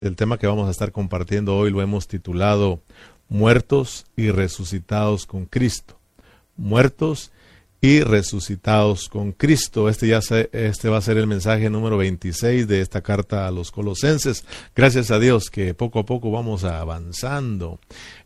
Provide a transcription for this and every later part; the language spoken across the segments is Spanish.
El tema que vamos a estar compartiendo hoy lo hemos titulado Muertos y resucitados con Cristo. Muertos y resucitados con Cristo. Este, ya este va a ser el mensaje número 26 de esta carta a los colosenses. Gracias a Dios que poco a poco vamos avanzando,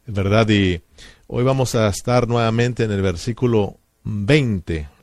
¿verdad? Y hoy vamos a estar nuevamente en el versículo 20.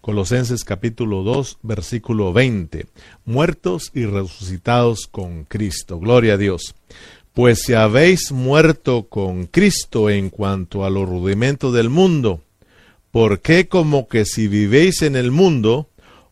Colosenses capítulo 2, versículo 20. Muertos y resucitados con Cristo. Gloria a Dios. Pues si habéis muerto con Cristo en cuanto a los rudimentos del mundo, ¿por qué como que si vivéis en el mundo,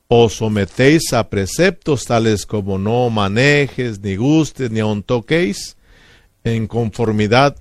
os sometéis a preceptos tales como no manejes, ni gustes, ni aun toquéis, en conformidad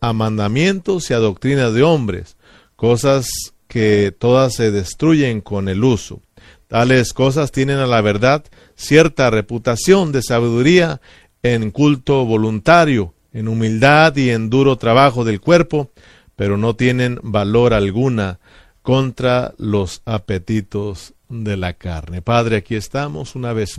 a mandamientos y a doctrinas de hombres, cosas que todas se destruyen con el uso. Tales cosas tienen a la verdad cierta reputación de sabiduría en culto voluntario, en humildad y en duro trabajo del cuerpo, pero no tienen valor alguna contra los apetitos de la carne. Padre, aquí estamos una vez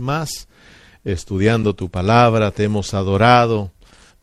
más estudiando tu palabra, te hemos adorado,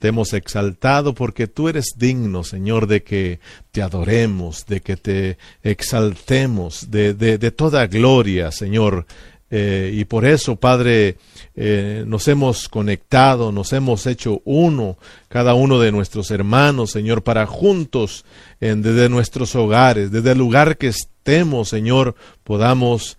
te hemos exaltado porque tú eres digno, Señor, de que te adoremos, de que te exaltemos, de, de, toda gloria, Señor. Eh, y por eso, Padre, eh, nos hemos conectado, nos hemos hecho uno, cada uno de nuestros hermanos, Señor, para juntos, desde nuestros hogares, desde el lugar que estemos, Señor, podamos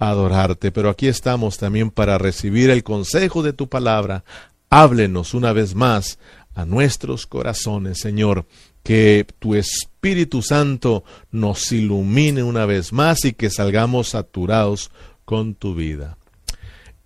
adorarte. Pero aquí estamos también para recibir el consejo de tu palabra. Háblenos una vez más a nuestros corazones, Señor. Que tu Espíritu Santo nos ilumine una vez más y que salgamos saturados con tu vida.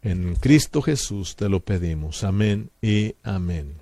En Cristo Jesús te lo pedimos. Amén y amén.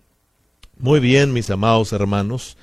Muy bien, mis amados hermanos.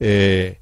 Eh,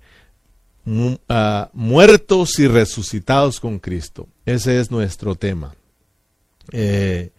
ah, muertos y resucitados con Cristo. Ese es nuestro tema. Eh,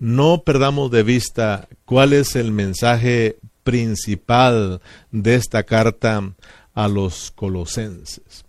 no perdamos de vista cuál es el mensaje principal de esta carta a los colosenses.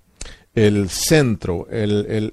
El centro, el,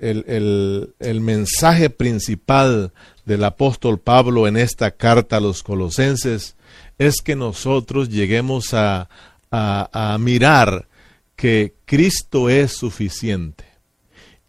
el, mensaje principal del apóstol Pablo en esta carta a los colosenses es que nosotros lleguemos a, a, a mirar que Cristo es suficiente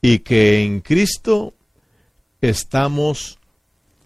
y que en Cristo estamos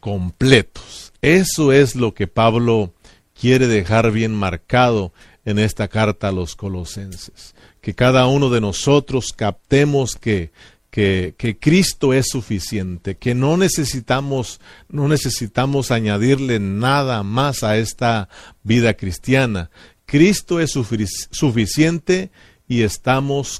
completos. Eso es lo que Pablo quiere dejar bien marcado en esta carta a los colosenses. Que cada uno de nosotros captemos que, que, que, Cristo es suficiente, que no necesitamos, no necesitamos añadirle nada más a esta vida cristiana. Cristo es suficiente y estamos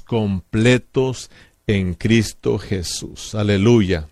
completos en Cristo Jesús. Aleluya.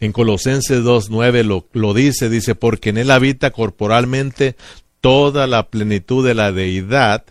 En Colosenses 2.9 lo, lo dice, dice, porque en él habita corporalmente toda la plenitud de la deidad,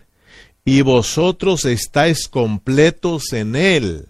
y vosotros estáis completos en él,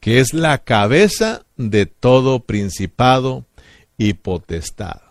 que es la cabeza de todo principado y potestad.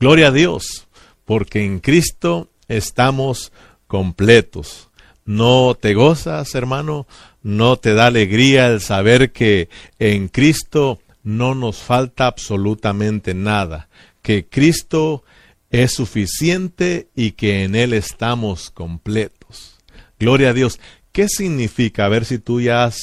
Gloria a Dios, porque en Cristo estamos completos. ¿No te gozas, hermano? ¿No te da alegría el saber que en Cristo no nos falta absolutamente nada? Que Cristo es suficiente y que en Él estamos completos. Gloria a Dios. ¿Qué significa? A ver si tú ya has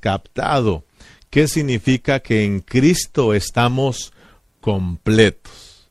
captado. ¿Qué significa que en Cristo estamos completos?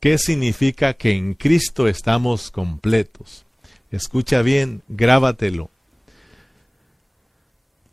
¿Qué significa que en Cristo estamos completos? Escucha bien, grábatelo.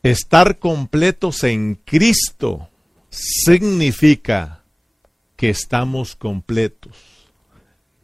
Estar completos en Cristo significa que estamos completos.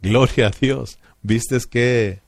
Gloria a Dios. ¿Viste qué,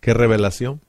qué revelación?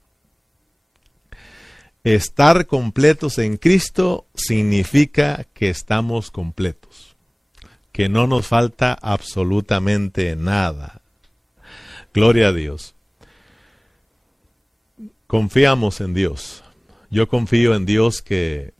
Estar completos en Cristo significa que estamos completos, que no nos falta absolutamente nada. Gloria a Dios. Confiamos en Dios. Yo confío en Dios que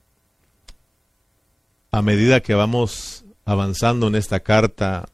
a medida que vamos avanzando en esta carta,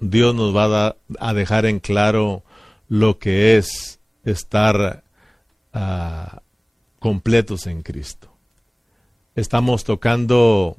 Dios nos va a, dejar en claro lo que es estar ah, completos en Cristo. Estamos tocando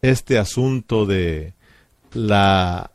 este asunto de la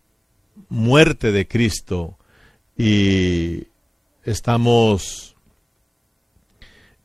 muerte de Cristo y estamos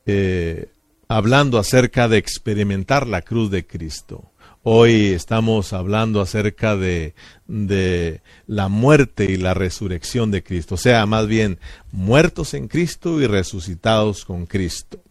eh, hablando acerca de experimentar la cruz de Cristo. Hoy estamos hablando acerca de, de, la muerte y la resurrección de Cristo. O sea, más bien, muertos en Cristo y resucitados con Cristo.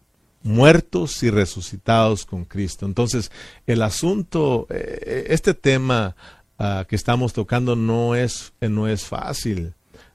Muertos y resucitados con Cristo. Entonces, el asunto, eh, este tema ah, que estamos tocando no es, no es fácil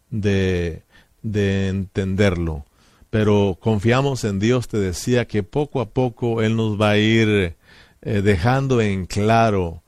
de, de entenderlo. Pero confiamos en Dios, te decía que poco a poco Él nos va a ir eh, dejando en claro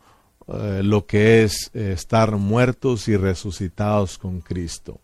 eh, lo que es eh, estar muertos y resucitados con Cristo.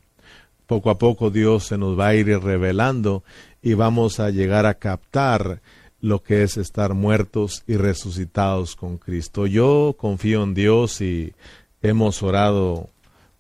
Poco a poco Dios se nos va a ir revelando y vamos a llegar a captar lo que es estar muertos y resucitados con Cristo. Yo confío en Dios y hemos orado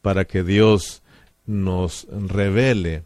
para que Dios nos revele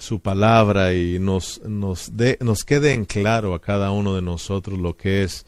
su palabra y nos, nos, nos quede en claro a cada uno de nosotros lo que es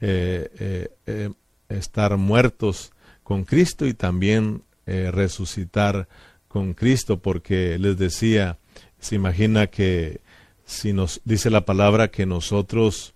eh, eh, eh, estar muertos con Cristo y también resucitar con Cristo, porque les decía, se imagina que si nos dice la palabra que nosotros,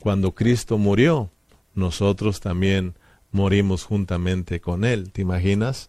cuando Cristo murió, nosotros también morimos juntamente con Él. ¿Te imaginas?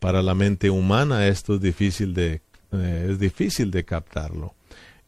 para la mente humana esto es difícil de es difícil de captarlo.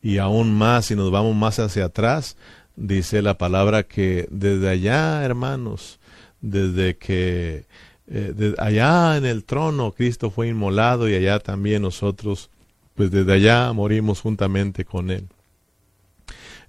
Y aún más, si nos vamos más hacia atrás, dice la palabra que desde allá, hermanos, desde que eh, allá en el trono Cristo fue inmolado y allá también nosotros, pues desde allá morimos juntamente con Él.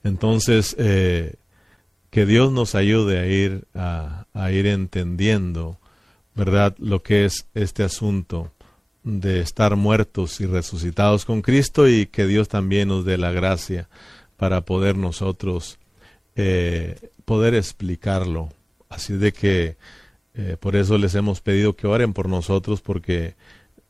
Entonces, eh, que Dios nos ayude a ir, a ir entendiendo, ¿verdad?, lo que es este asunto de estar muertos y resucitados con Cristo y que Dios también nos dé la gracia para poder nosotros eh, poder explicarlo. Así de que eh, por eso les hemos pedido que oren por nosotros porque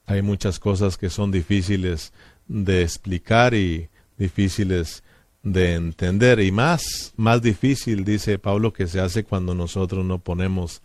hay muchas cosas que son difíciles de explicar y difíciles de entender y más más difícil dice Pablo que se hace cuando nosotros no ponemos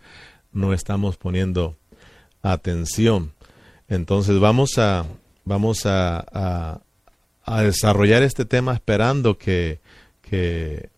no estamos poniendo atención entonces vamos a vamos a, a, desarrollar este tema esperando que, que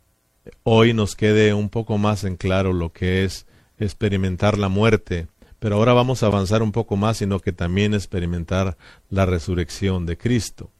hoy nos quede un poco más en claro lo que es experimentar la muerte, pero ahora vamos a avanzar un poco más, sino que también experimentar la resurrección de Cristo,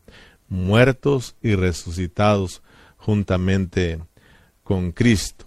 muertos y resucitados juntamente con Cristo.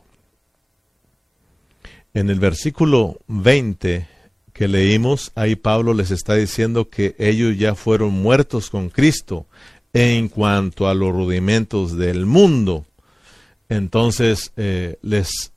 En el versículo 20 que leímos, ahí Pablo les está diciendo que ellos ya fueron muertos con Cristo en cuanto a los rudimentos del mundo. Entonces eh, les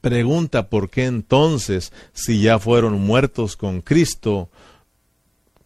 pregunta por qué entonces, si ya fueron muertos con Cristo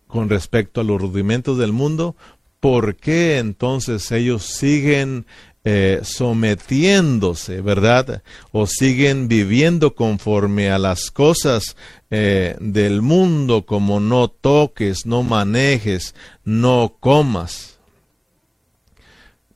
con respecto a los rudimentos del mundo, ¿por qué entonces ellos siguen eh, sometiéndose, verdad? O siguen viviendo conforme a las cosas eh, del mundo, como no toques, no manejes, no comas.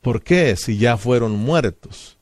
¿Por qué si ya fueron muertos?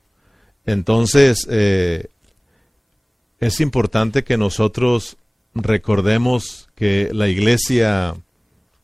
Entonces, eh, es importante que nosotros recordemos que la iglesia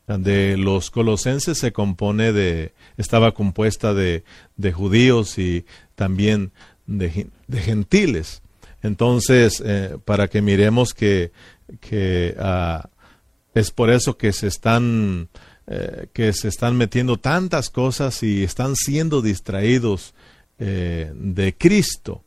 de los colosenses se compone de, estaba compuesta de, de judíos y también de, gentiles. Entonces, eh, para que miremos que, que ah, es por eso que se están eh, que se están metiendo tantas cosas y están siendo distraídos eh, de Cristo.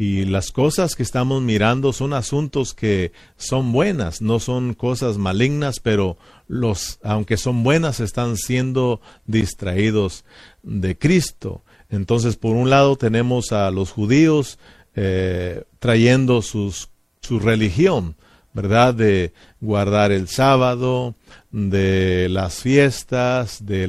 Y las cosas que estamos mirando son asuntos que son buenas, no son cosas malignas, pero los, aunque son buenas, están siendo distraídos de Cristo. Entonces, por un lado tenemos a los judíos eh, trayendo sus, su religión, ¿verdad? De guardar el sábado, de las fiestas, de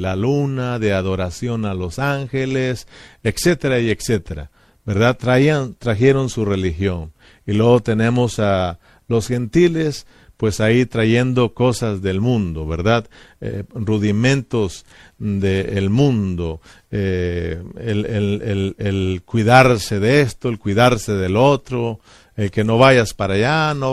la luna, de adoración a los ángeles, etcétera y etcétera, ¿verdad? Traían, trajeron su religión. Y luego tenemos a los gentiles, pues ahí trayendo cosas del mundo, ¿verdad? Eh, rudimentos del mundo, eh, el, el, el, cuidarse de esto, el cuidarse del otro, el que no vayas para allá, no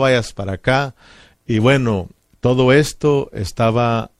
vayas para acá. Y bueno, todo esto estaba,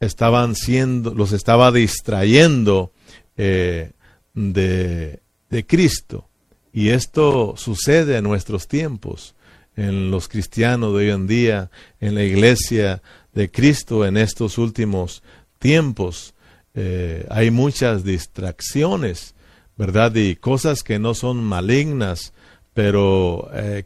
estaban siendo, los estaba distrayendo eh, de, de Cristo. Y esto sucede en nuestros tiempos, en los cristianos de hoy en día, en la iglesia de Cristo en estos últimos tiempos. Eh, hay muchas distracciones, ¿verdad? Y cosas que no son malignas, pero eh,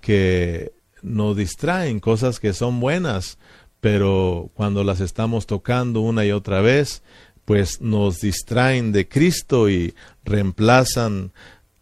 que nos distraen, cosas que son buenas, pero cuando las estamos tocando una y otra vez, pues nos distraen de Cristo y reemplazan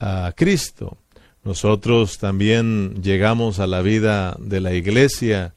a Cristo. Nosotros también llegamos a la vida de la iglesia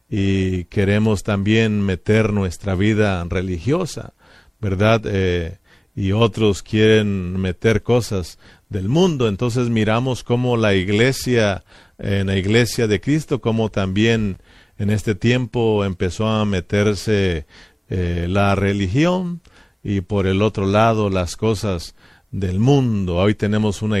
y queremos también meter nuestra vida religiosa, ¿verdad? Eh, y otros quieren meter cosas del mundo. Entonces miramos cómo la iglesia, en la iglesia de Cristo, como también en este tiempo empezó a meterse eh, la religión y por el otro lado las cosas del mundo. Hoy tenemos una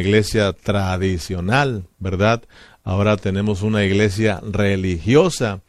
iglesia tradicional, ¿verdad? Ahora tenemos una iglesia religiosa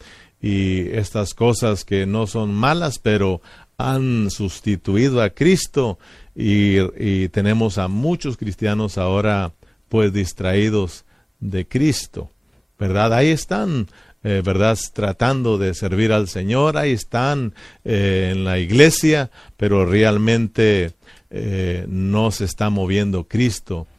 y estas cosas que no son malas, pero han sustituido a Cristo y, tenemos a muchos cristianos ahora pues distraídos de Cristo, ¿verdad? Ahí están, eh, ¿verdad? Tratando de servir al Señor, ahí están eh, en la iglesia, pero realmente eh, no se está moviendo Cristo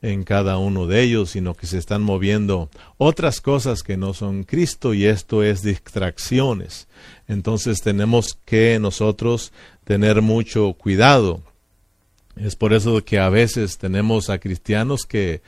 en cada uno de ellos, sino que se están moviendo otras cosas que no son Cristo y esto es distracciones. Entonces tenemos que nosotros tener mucho cuidado. Es por eso que a veces tenemos a cristianos que,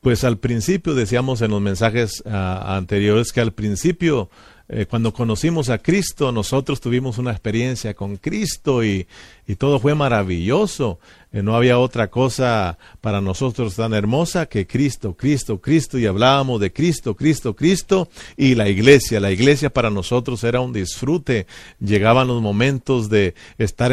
pues al principio decíamos en los mensajes ah, anteriores que al principio eh, cuando conocimos a Cristo, nosotros tuvimos una experiencia con Cristo y, y todo fue maravilloso. Eh, no había otra cosa para nosotros tan hermosa que Cristo, Cristo, Cristo, y hablábamos de Cristo, Cristo, Cristo, y la iglesia. La iglesia para nosotros era un disfrute. Llegaban los momentos de estar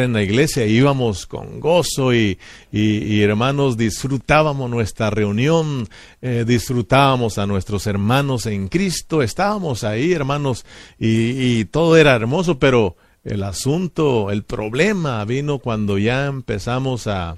en la iglesia, íbamos con gozo y, y, hermanos, disfrutábamos nuestra reunión, eh, disfrutábamos a nuestros hermanos en Cristo, estábamos ahí, hermanos, y, y todo era hermoso, pero el asunto, el problema vino cuando ya empezamos a,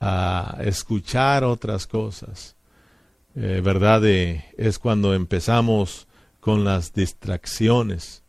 a escuchar otras cosas. Eh, ¿Verdad? es cuando empezamos con las distracciones,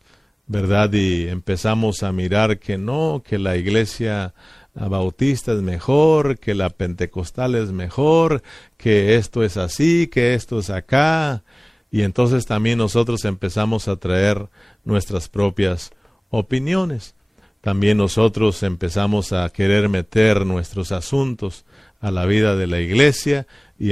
¿verdad? Y empezamos a mirar que no, que la iglesia bautista es mejor, que la pentecostal es mejor, que esto es así, que esto es acá. Y entonces también nosotros empezamos a traer nuestras propias opiniones. También nosotros empezamos a querer meter nuestros asuntos a la vida de la iglesia y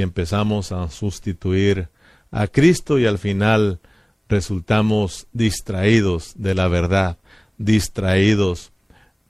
empezamos a sustituir a Cristo y al final resultamos distraídos de la verdad, distraídos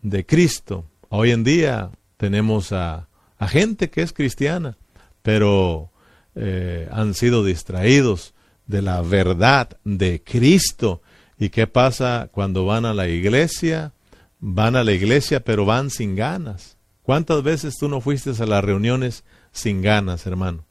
de Cristo. Hoy en día tenemos a, gente que es cristiana, pero eh, han sido distraídos de la verdad de Cristo ¿Y qué pasa cuando van a la iglesia? Van a la iglesia pero van sin ganas. ¿Cuántas veces tú no fuiste a las reuniones sin ganas, hermano?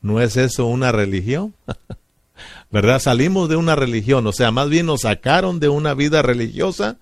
¿No es eso una religión? ¿Verdad? Salimos de una religión, o sea, más bien nos sacaron de una vida religiosa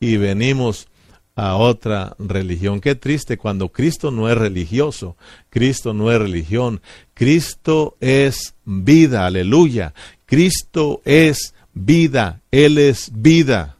y venimos a otra religión. Qué triste cuando Cristo no es religioso, Cristo no es religión, Cristo es vida, aleluya. Cristo es vida, Él es vida.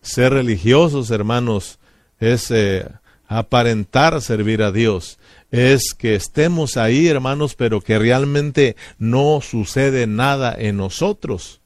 Ser religiosos, hermanos, es eh, aparentar servir a Dios. Es que estemos ahí, hermanos, pero que realmente no sucede nada en nosotros.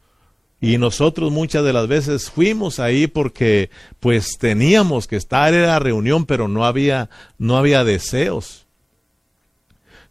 Y nosotros muchas de las veces fuimos ahí porque pues teníamos que estar en la reunión, pero no había, no había deseos.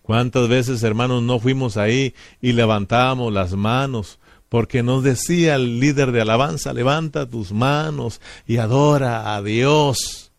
¿Cuántas veces, hermanos, no fuimos ahí y levantábamos las manos porque nos decía el líder de alabanza, levanta tus manos y adora a Dios.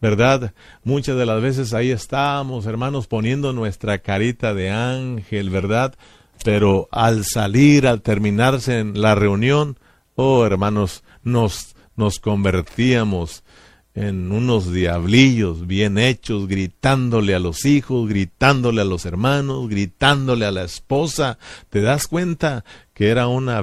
¿Verdad? Muchas de las veces ahí estamos, hermanos, poniendo nuestra carita de ángel, ¿verdad? Pero al salir, al terminarse en la reunión, oh, hermanos, nos, nos convertíamos en unos diablillos bien hechos, gritándole a los hijos, gritándole a los hermanos, gritándole a la esposa. ¿Te das cuenta que era una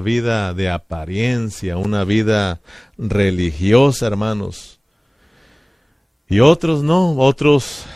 vida de apariencia, una vida religiosa, hermanos? Y otros no, otros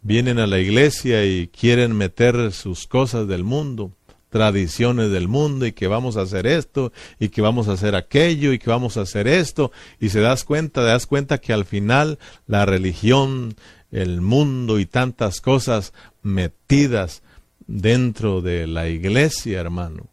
vienen a la iglesia y quieren meter sus cosas del mundo tradiciones del mundo y que vamos a hacer esto y que vamos a hacer aquello y que vamos a hacer esto y se das cuenta, te das cuenta que al final la religión, el mundo y tantas cosas metidas dentro de la iglesia, hermano,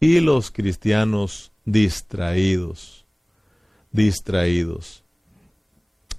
y los cristianos distraídos, distraídos.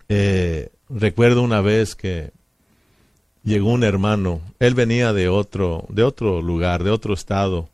Eh, recuerdo una vez que llegó un hermano, él venía de otro, de otro lugar, de otro estado,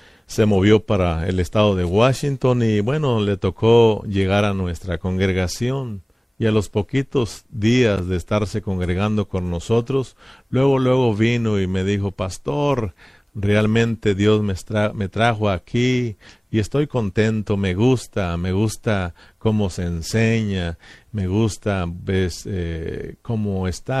se movió para el estado de Washington y bueno, le tocó llegar a nuestra congregación. Y a los poquitos días de estarse congregando con nosotros, luego, luego vino y me dijo, pastor, realmente Dios me, me, trajo aquí y estoy contento, me gusta, me gusta cómo se enseña, me gusta ves, eh, cómo está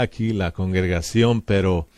aquí la congregación, pero,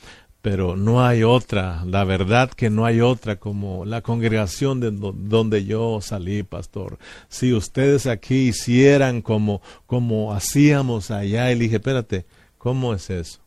pero no hay otra, la verdad que no hay otra como la congregación de donde yo salí, pastor. Si ustedes aquí hicieran como, como hacíamos allá, y dije, espérate, ¿cómo es eso?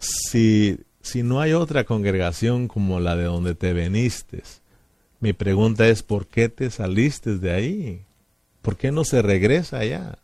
Si si no hay otra congregación como la de donde te veniste, mi pregunta es, ¿por qué te saliste de ahí? ¿Por qué no se regresa allá?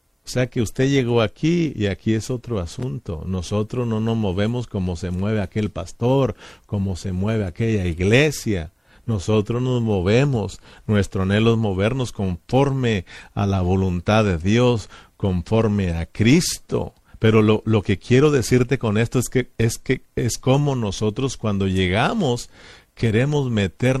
O sea que usted llegó aquí y aquí es otro asunto. Nosotros no nos movemos como se mueve aquel pastor, como se mueve aquella iglesia. Nosotros nos movemos, nuestro anhelo es movernos conforme a la voluntad de Dios, conforme a Cristo. Pero lo, lo, que quiero decirte con esto es que es que es como nosotros cuando llegamos queremos meter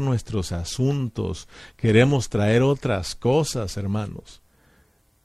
nuestros asuntos, queremos traer otras cosas, hermanos.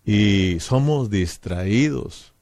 Y somos distraídos.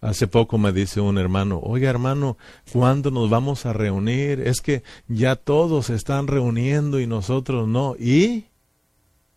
Hace poco me dice un hermano, oiga hermano, ¿cuándo nos vamos a reunir? Es que ya todos se están reuniendo y nosotros no. ¿Y?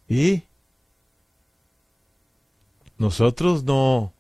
¿Y? Nosotros no,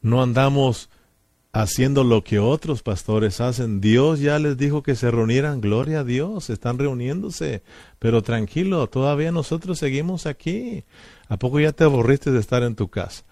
no andamos haciendo lo que otros pastores hacen. Dios ya les dijo que se reunieran, gloria a Dios, están reuniéndose, pero tranquilo, todavía nosotros seguimos aquí. ¿A poco ya te aburriste de estar en tu casa?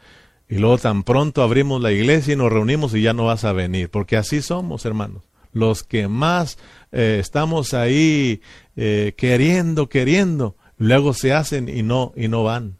Y luego tan pronto abrimos la iglesia y nos reunimos y ya no vas a venir, porque así somos, hermanos. Los que más eh, estamos ahí eh, queriendo, queriendo, luego se hacen y no, y no van.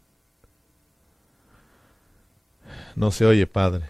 No se oye, Padre.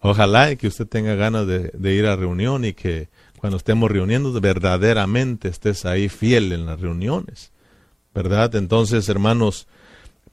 Ojalá que usted tenga ganas de, ir a reunión y que cuando estemos reuniendo verdaderamente estés ahí fiel en las reuniones. ¿Verdad? Entonces, hermanos,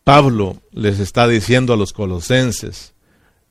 Pablo les está diciendo a los colosenses,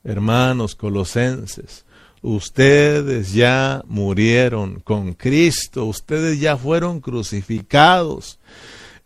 hermanos colosenses, ustedes ya murieron con Cristo, ustedes ya fueron crucificados.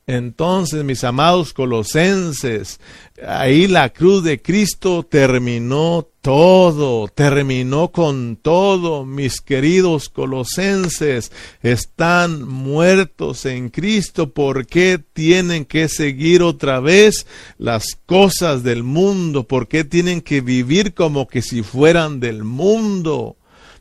Entonces, mis amados colosenses, ahí la cruz de Cristo terminó todo, terminó con todo, mis queridos colosenses, están muertos en Cristo, ¿por qué tienen que seguir otra vez las cosas del mundo? ¿Por qué tienen que vivir como que si fueran del mundo?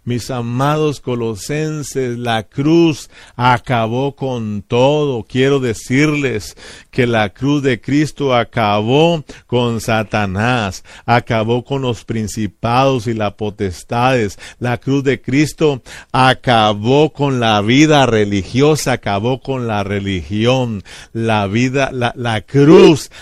Mis amados colosenses, la cruz acabó con todo. Quiero decirles que la cruz de Cristo acabó con Satanás, acabó con los principados y las potestades. La cruz de Cristo acabó con la vida religiosa, acabó con la religión. La vida, la, la cruz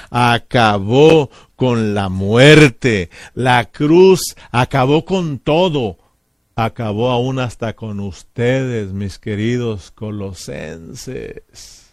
acabó con la muerte. La cruz acabó con todo acabó aún hasta con ustedes, mis queridos colosenses.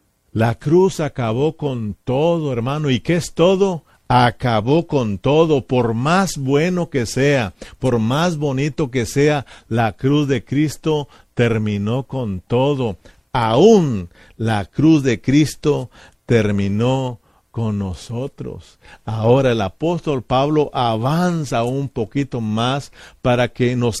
La cruz acabó con todo, hermano. ¿Y qué es todo? Acabó con todo, por más bueno que sea, por más bonito que sea, la cruz de Cristo terminó con todo. Aún la cruz de Cristo terminó con nosotros. Ahora el apóstol Pablo avanza un poquito más para que nos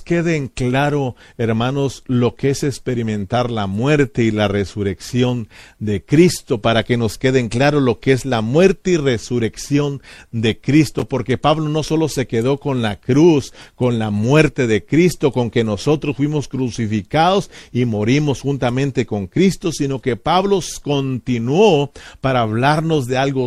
quede en claro, hermanos, lo que es experimentar la muerte y la resurrección de Cristo, para que nos quede en claro lo que es la muerte y resurrección de Cristo, porque Pablo no solo se quedó con la cruz, con la muerte de Cristo, con que nosotros fuimos crucificados y morimos juntamente con Cristo, sino que Pablo continuó para hablarnos de algo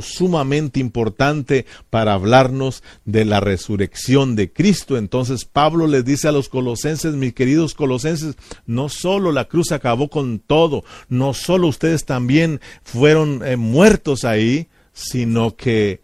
sumamente importante para hablarnos de la resurrección de Cristo. Entonces Pablo les dice a los colosenses, mis queridos colosenses, no solo la cruz acabó con todo, no solo ustedes también fueron eh, muertos ahí, sino que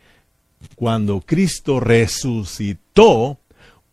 cuando Cristo resucitó,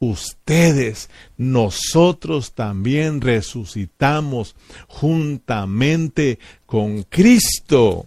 ustedes, nosotros también resucitamos juntamente con Cristo.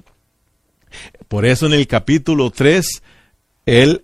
Por eso en el capítulo 3, él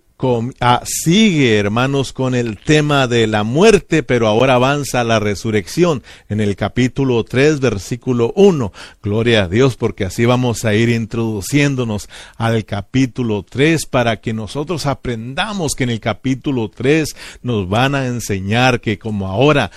Ah, sigue, hermanos, con el tema de la muerte, pero ahora avanza la resurrección en el capítulo 3, versículo 1. Gloria a Dios, porque así vamos a ir introduciéndonos al capítulo 3 para que nosotros aprendamos que en el capítulo 3 nos van a enseñar que como ahora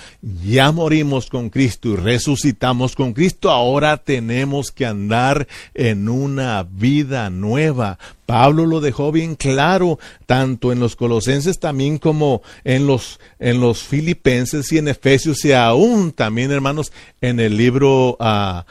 ya morimos con Cristo y resucitamos con Cristo, ahora tenemos que andar en una vida nueva Pablo lo dejó bien claro, tanto en los colosenses también como en los, en los filipenses y en Efesios y aún también, hermanos, en el libro, uh,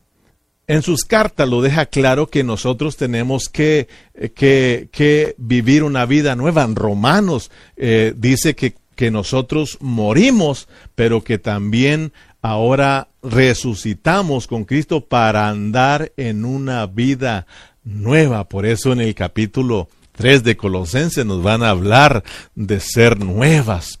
en sus cartas lo deja claro que nosotros tenemos que, que, que vivir una vida nueva. En Romanos eh, dice que, que nosotros morimos, pero que también ahora resucitamos con Cristo para andar en una vida nueva. Por eso en el capítulo 3 de Colosenses nos van a hablar de ser nuevas,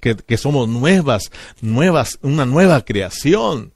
que, somos nuevas, nuevas, una nueva creación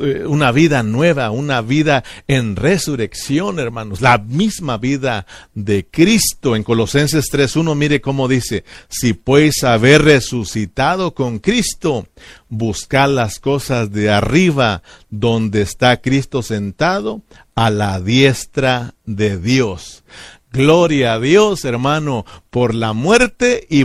eh, una vida nueva, una vida en resurrección, hermanos, la misma vida de Cristo. En Colosenses 3.1, mire cómo dice, si pues haber resucitado con Cristo, buscar las cosas de arriba, donde está Cristo sentado, a la diestra de Dios. Gloria a Dios, hermano, por la muerte y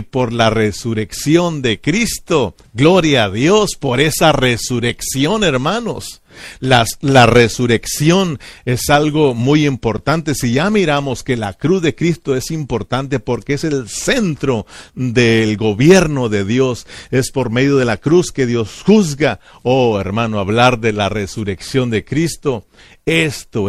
por la resurrección de Cristo. Gloria a Dios por esa resurrección, hermanos. La resurrección es algo muy importante. Si ya miramos que la cruz de Cristo es importante porque es el centro del gobierno de Dios, es por medio de la cruz que Dios juzga. Oh, hermano, hablar de la resurrección de Cristo esto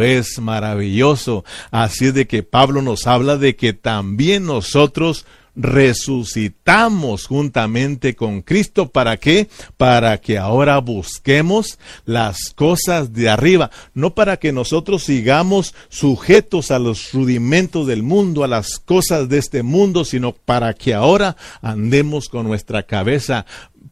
es maravilloso. Así es de que Pablo nos habla de que también nosotros resucitamos juntamente con Cristo. ¿Para qué? Para que ahora busquemos las cosas de arriba, no para que nosotros sigamos sujetos a los rudimentos del mundo, a las cosas de este mundo, sino para que ahora andemos con nuestra cabeza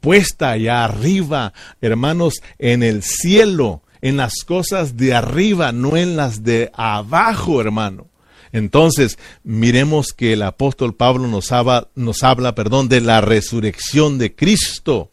puesta allá arriba, hermanos, en el cielo en las cosas de arriba, no en las de abajo, hermano. Entonces, miremos que el apóstol Pablo nos habla, nos habla perdón, de la resurrección de Cristo.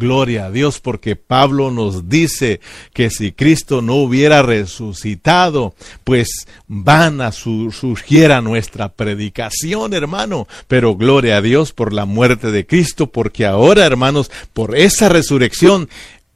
Gloria a Dios, porque Pablo nos dice que si Cristo no hubiera resucitado, pues van a surgiera nuestra predicación, hermano. Pero gloria a Dios por la muerte de Cristo, porque ahora, hermanos, por esa resurrección,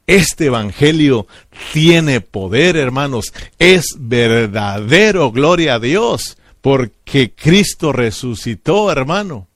este Evangelio tiene poder, hermanos. Es verdadero, gloria a Dios, porque Cristo resucitó, hermano.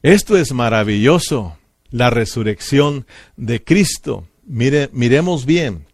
Esto es maravilloso, la resurrección de Cristo. Mire, miremos bien.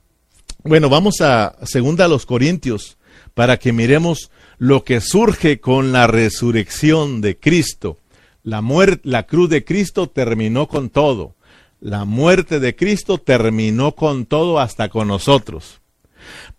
Bueno, vamos a segunda los Corintios para que miremos lo que surge con la resurrección de Cristo. La muerte, la cruz de Cristo terminó con todo la muerte de Cristo terminó con todo hasta con nosotros.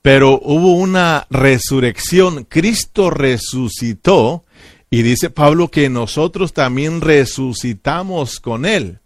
Pero hubo una resurrección. Cristo resucitó y dice Pablo que nosotros también resucitamos con Él.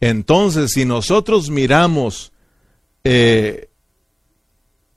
Entonces, si nosotros miramos eh,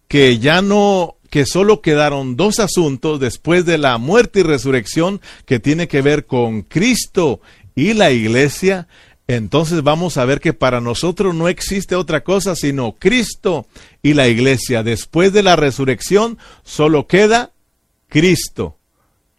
que ya no, que solo quedaron dos asuntos después de la muerte y resurrección que tiene que ver con Cristo y la iglesia, entonces vamos a ver que para nosotros no existe otra cosa sino Cristo y la iglesia. Después de la resurrección solo queda Cristo,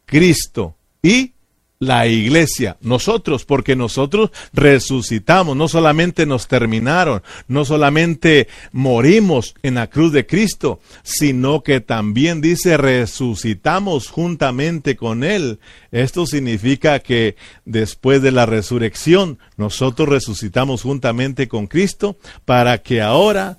Cristo y la iglesia, nosotros, porque nosotros resucitamos, no solamente nos terminaron, no solamente morimos en la cruz de Cristo, sino que también dice resucitamos juntamente con Él. Esto significa que después de la resurrección, nosotros resucitamos juntamente con Cristo para que ahora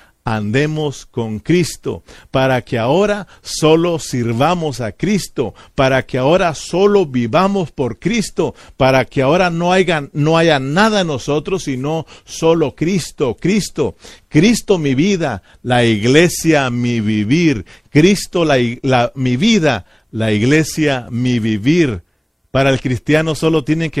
andemos con Cristo, para que ahora solo sirvamos a Cristo, para que ahora solo vivamos por Cristo, para que ahora no haya, nada en nosotros sino solo Cristo, Cristo, Cristo mi vida, la iglesia mi vivir, Cristo la, mi vida, la iglesia mi vivir. Para el cristiano solo tienen que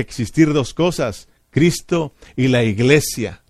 existir dos cosas, Cristo y la iglesia.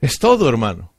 Es todo, hermano.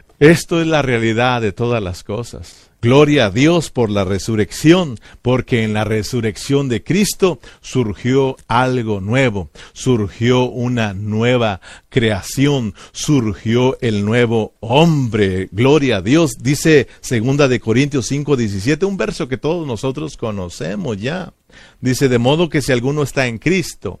Esto es la realidad de todas las cosas. Gloria a Dios por la resurrección, porque en la resurrección de Cristo surgió algo nuevo, surgió una nueva creación, surgió el nuevo hombre. Gloria a Dios, dice segunda de Corintios 5, 17, un verso que todos nosotros conocemos ya. Dice, de modo que si alguno está en Cristo,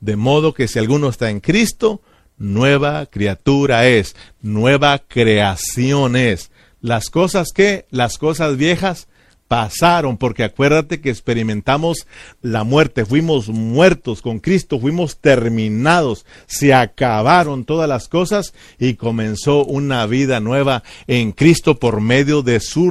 de modo que si alguno está en Cristo, nueva criatura es, nueva creación es. Las cosas que, las cosas viejas pasaron, porque acuérdate que experimentamos la muerte, fuimos muertos con Cristo, fuimos terminados, se acabaron todas las cosas y comenzó una vida nueva en Cristo por medio de su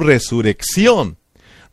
resurrección.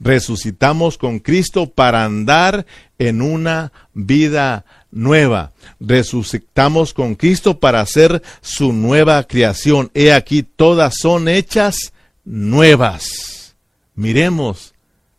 Resucitamos con Cristo para andar en una vida nueva. Resucitamos con Cristo para hacer su nueva creación. He aquí, todas son hechas nuevas. Miremos,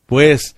pues,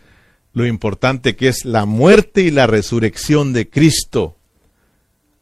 lo importante que es la muerte y la resurrección de Cristo.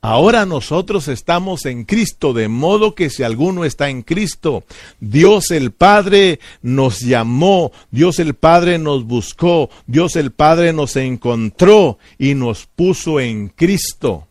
Ahora nosotros estamos en Cristo, de modo que si alguno está en Cristo, Dios el Padre nos llamó, Dios el Padre nos buscó, Dios el Padre nos encontró y nos puso en Cristo.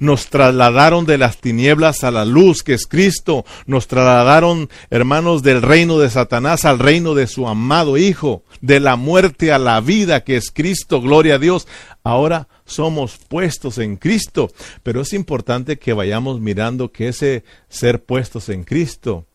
Nos trasladaron de las tinieblas a la luz, que es Cristo. Nos trasladaron, hermanos, del reino de Satanás al reino de su amado Hijo. De la muerte a la vida, que es Cristo. Gloria a Dios. Ahora somos puestos en Cristo. Pero es importante que vayamos mirando que ese ser puestos en Cristo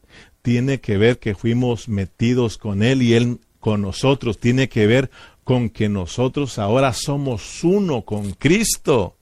tiene que ver que fuimos metidos con Él y Él con nosotros. Tiene que ver con que nosotros ahora somos uno con Cristo.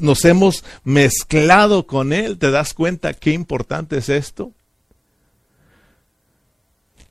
Nos hemos mezclado con Él. ¿Te das cuenta qué importante es esto?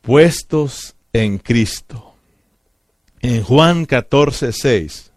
Puestos en Cristo. En Juan 14, 6.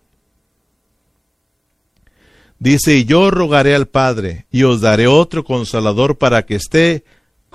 Dice, y yo rogaré al Padre, y os daré otro consolador para que esté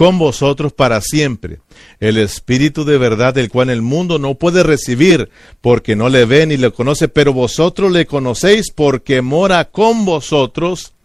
con vosotros para siempre. El Espíritu de verdad, del cual el mundo no puede recibir, porque no le ve ni le conoce, pero vosotros le conocéis porque mora con vosotros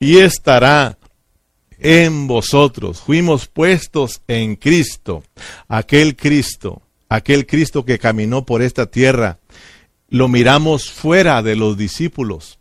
y estará en vosotros. Fuimos puestos en Cristo, aquel Cristo, aquel Cristo que caminó por esta tierra. Lo miramos fuera de los discípulos.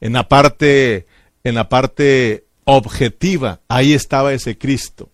En la parte, en la parte objetiva, ahí estaba ese Cristo.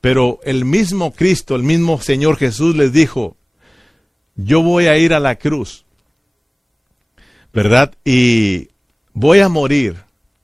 Pero el mismo Cristo, el mismo Señor Jesús les dijo, yo voy a ir a la cruz, ¿verdad? Y voy a morir,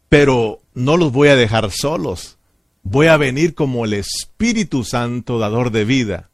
pero no los voy a dejar solos. Voy a venir como el Espíritu Santo, dador de vida.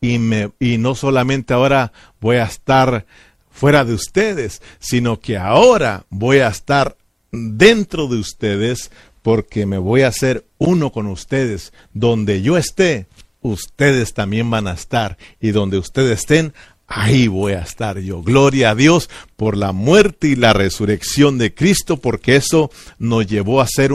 Y, me, y no solamente ahora voy a estar fuera de ustedes, sino que ahora voy a estar dentro de ustedes porque me voy a hacer uno con ustedes. Donde yo esté, ustedes también van a estar. Y donde ustedes estén, ahí voy a estar yo. Gloria a Dios por la muerte y la resurrección de Cristo, porque eso nos llevó a ser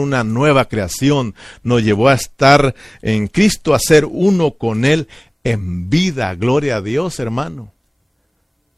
una nueva creación, nos llevó a estar en Cristo, a ser uno con Él en vida. Gloria a Dios, hermano.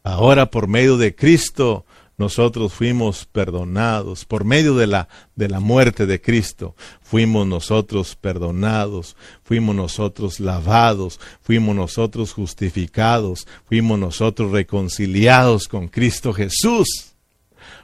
Ahora por medio de Cristo nosotros fuimos perdonados por medio de la, de la muerte de Cristo. Fuimos nosotros perdonados, fuimos nosotros lavados, fuimos nosotros justificados, fuimos nosotros reconciliados con Cristo Jesús.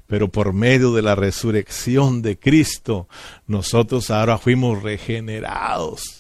Pero por medio de la resurrección de Cristo, nosotros ahora fuimos regenerados.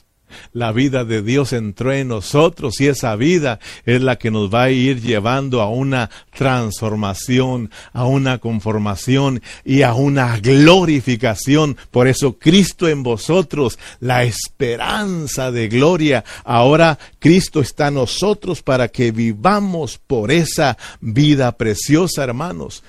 La vida de Dios entró en nosotros y esa vida es la que nos va a ir llevando a una transformación, a una conformación y a una glorificación. Por eso Cristo en vosotros, la esperanza de gloria. Ahora Cristo está en nosotros para que vivamos por esa vida preciosa, hermanos.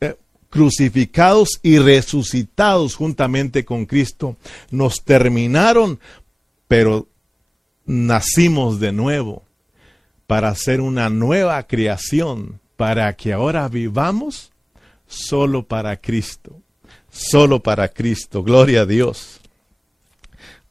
Eh, crucificados y resucitados juntamente con Cristo, nos terminaron, pero nacimos de nuevo para hacer una nueva creación, para que ahora vivamos solo para Cristo, solo para Cristo, gloria a Dios.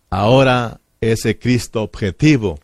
Ahora ese Cristo objetivo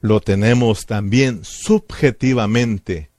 lo tenemos también subjetivamente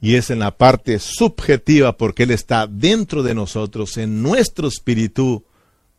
y es en la parte subjetiva porque Él está dentro de nosotros, en nuestro espíritu,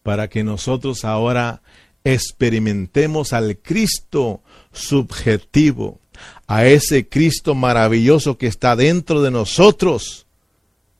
para que nosotros ahora experimentemos al Cristo subjetivo, a ese Cristo maravilloso que está dentro de nosotros,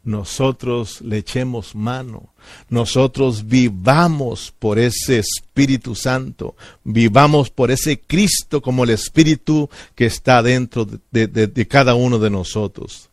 nosotros le echemos mano, nosotros vivamos por ese Espíritu Santo, vivamos por ese Cristo como el Espíritu que está dentro de, de cada uno de nosotros.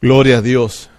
Gloria a Dios.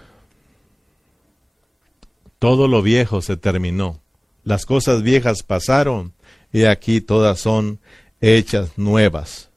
Todo lo viejo se terminó. Las cosas viejas pasaron y aquí todas son hechas nuevas.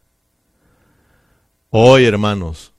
Hoy, hermanos,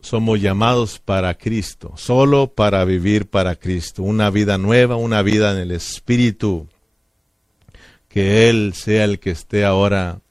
somos llamados para Cristo, solo para vivir para Cristo, una vida nueva, una vida en el Espíritu. Que Él sea el que esté ahora,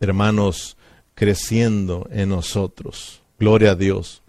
hermanos, creciendo en nosotros. Gloria a Dios.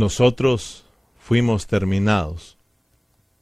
Nosotros fuimos terminados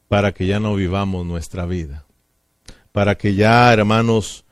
para que ya no vivamos nuestra vida, para que ya, hermanos,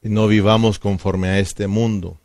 no vivamos conforme a este mundo,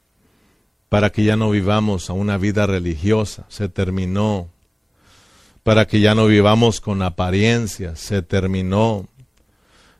para que ya no vivamos a una vida religiosa, se terminó, para que ya no vivamos con apariencia, se terminó,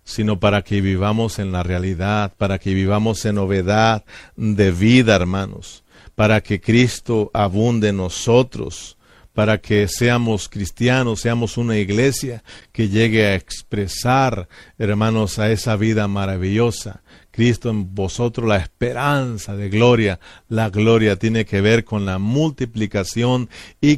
sino para que vivamos en la realidad, para que vivamos en novedad de vida, hermanos, para que Cristo abunde en nosotros, para que seamos cristianos, seamos una iglesia que llegue a expresar, hermanos, a esa vida maravillosa Cristo en vosotros la esperanza de gloria. La gloria tiene que ver con la multiplicación y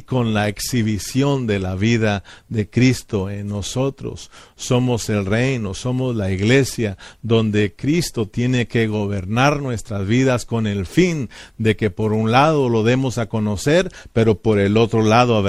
con la exhibición de la vida de Cristo en nosotros. Somos el reino, somos la iglesia donde Cristo tiene que gobernar nuestras vidas con el fin de que por un lado lo demos a conocer, pero por el otro lado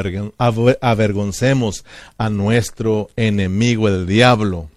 avergoncemos a nuestro enemigo el diablo.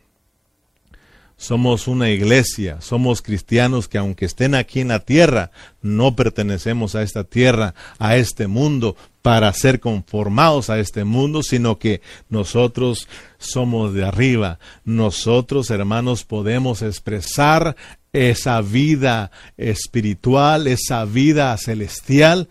Somos una iglesia, somos cristianos que aunque estén aquí en la tierra, no pertenecemos a esta tierra, a este mundo, para ser conformados a este mundo, sino que nosotros somos de arriba. Nosotros, hermanos, podemos expresar esa vida espiritual, esa vida celestial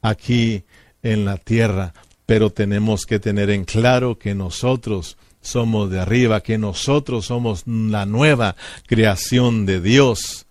aquí en la tierra. Pero tenemos que tener en claro que nosotros somos de arriba, que nosotros somos la nueva creación de Dios,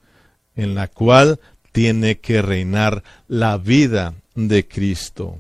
en la cual tiene que reinar la vida de Cristo.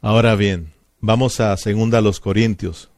Ahora bien, vamos a segunda los Corintios,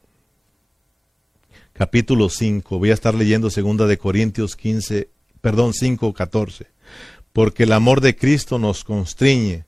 capítulo 5. Voy a estar leyendo segunda de Corintios 15, perdón, 5, 14. Porque el amor de Cristo nos constriñe.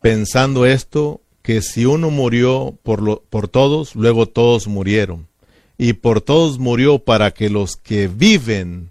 Pensando esto, que si uno murió por, lo, por todos, luego todos murieron. Y por todos murió para que los que viven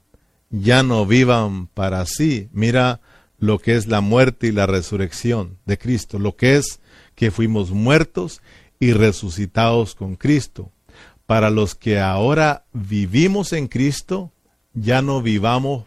ya no vivan para sí. Mira lo que es la muerte y la resurrección de Cristo, lo que es que fuimos muertos y resucitados con Cristo. Para los que ahora vivimos en Cristo, ya no vivamos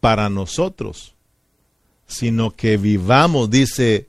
para nosotros, sino que vivamos, dice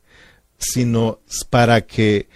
sino para que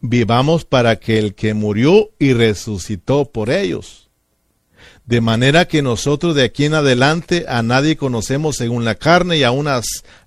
vivamos para que el que murió y resucitó por ellos. De manera que nosotros de aquí en adelante a nadie conocemos según la carne y aún,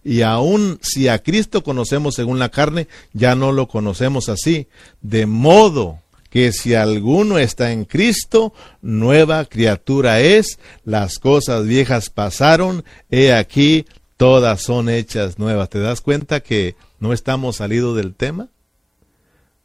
y aún si a Cristo conocemos según la carne, ya no lo conocemos así. De modo que si alguno está en Cristo, nueva criatura es, las cosas viejas pasaron, he aquí, todas son hechas nuevas. ¿Te das cuenta que no estamos salidos del tema?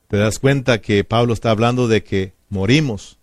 Te das cuenta que Pablo está hablando de que morimos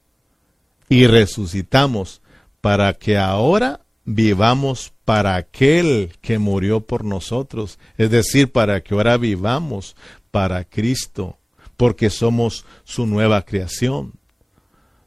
y resucitamos para que ahora vivamos para aquel que murió por nosotros, es decir, para que ahora vivamos para Cristo, porque somos su nueva creación.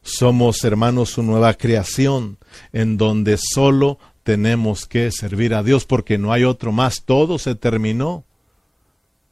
Somos, hermanos, su nueva creación, en donde solo tenemos que servir a Dios, porque no hay otro más, todo se terminó.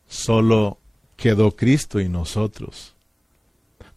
Solo quedó Cristo y nosotros.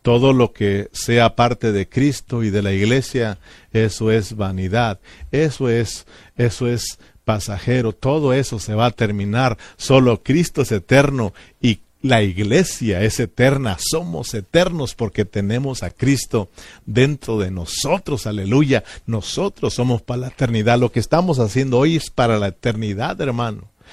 Todo lo que sea parte de Cristo y de la iglesia, eso es vanidad. Eso es, eso es pasajero. Todo eso se va a terminar. Solo Cristo es eterno y la iglesia es eterna. Somos eternos porque tenemos a Cristo dentro de nosotros. Aleluya. Nosotros somos para la eternidad. Lo que estamos haciendo hoy es para la eternidad, hermano.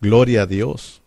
Gloria a Dios.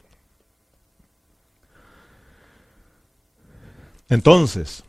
Entonces,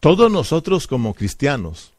todos nosotros como cristianos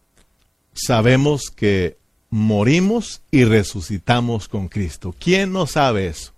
sabemos que morimos y resucitamos con Cristo. ¿Quién no sabe eso?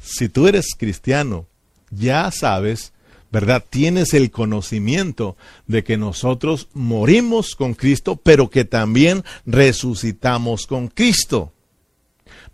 Si tú eres cristiano, ya sabes, ¿verdad? Tienes el conocimiento de que nosotros morimos con Cristo, pero que también resucitamos con Cristo.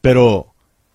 Pero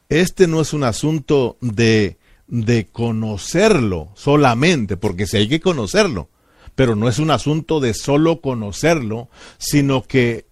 este no es un asunto de, de conocerlo solamente, porque si hay que conocerlo, pero no es un asunto de solo conocerlo, sino que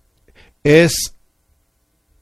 es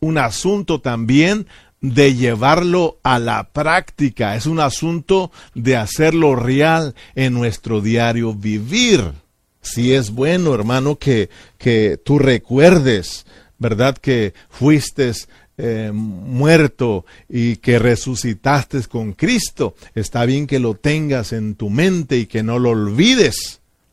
un asunto también de llevarlo a la práctica, es un asunto de hacerlo real en nuestro diario vivir. Si es bueno, hermano, que, que tú recuerdes, ¿verdad? Que fuiste eh, muerto y que resucitaste con Cristo. Está bien que lo tengas en tu mente y que no lo olvides.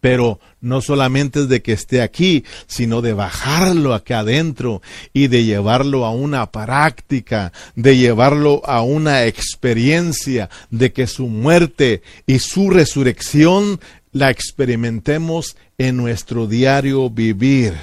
Pero no solamente es de que esté aquí, sino de bajarlo acá adentro y de llevarlo a una práctica, de llevarlo a una experiencia, de que su muerte y su resurrección la experimentemos en nuestro diario vivir,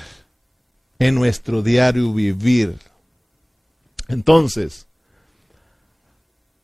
en nuestro diario vivir. Entonces,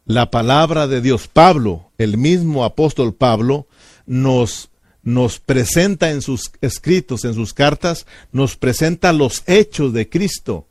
la palabra de Dios, Pablo, el mismo apóstol Pablo, nos, nos presenta en sus escritos, en sus cartas, nos presenta los hechos de Cristo.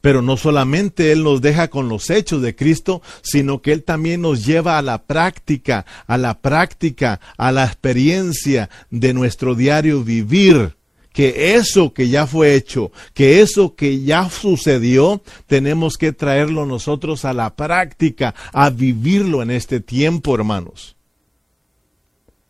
Pero no solamente Él nos deja con los hechos de Cristo, sino que Él también nos lleva a la práctica, a la práctica, a la experiencia de nuestro diario vivir que eso que ya fue hecho, que eso que ya sucedió, tenemos que traerlo nosotros a la práctica, a vivirlo en este tiempo, hermanos.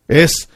Es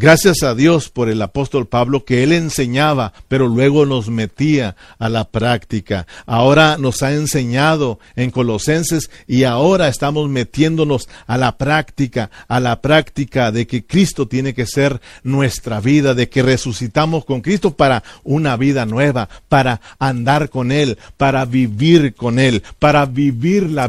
Gracias a Dios por el apóstol Pablo que él enseñaba, pero luego nos metía a la práctica. Ahora nos ha enseñado en Colosenses y ahora estamos metiéndonos a la práctica, a la práctica de que Cristo tiene que ser nuestra vida, de que resucitamos con Cristo para una vida nueva, para andar con Él, para vivir con Él, para vivir la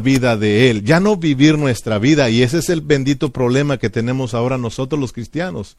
vida de Él. Ya no vivir nuestra vida y ese es el bendito problema que tenemos ahora nosotros los cristianos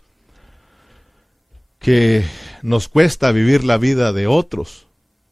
que nos cuesta vivir la vida de otros.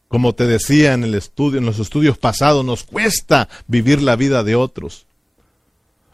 Como te decía en el estudio, en los estudios pasados, nos cuesta vivir la vida de otros.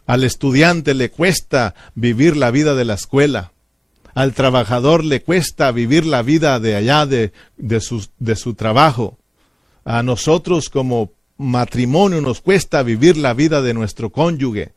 Al estudiante le cuesta vivir la vida de la escuela. Al trabajador le cuesta vivir la vida de allá de, de, su, de su trabajo. A nosotros como matrimonio nos cuesta vivir la vida de nuestro cónyuge.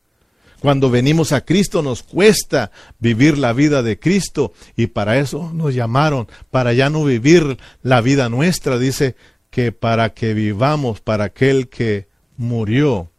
Cuando venimos a Cristo nos cuesta vivir la vida de Cristo y para eso nos llamaron, para ya no vivir la vida nuestra, dice que para que vivamos para aquel que murió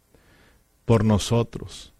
por nosotros.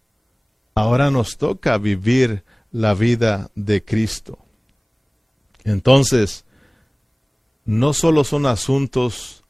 Ahora nos toca vivir la vida de Cristo. Entonces, no solo son asuntos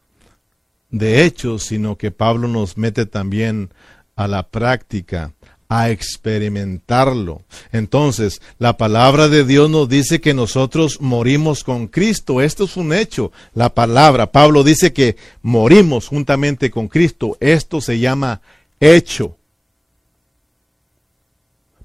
de hechos, sino que Pablo nos mete también a la práctica a experimentarlo. Entonces, la palabra de Dios nos dice que nosotros morimos con Cristo. Esto es un hecho. La palabra, Pablo dice que morimos juntamente con Cristo. Esto se llama hecho.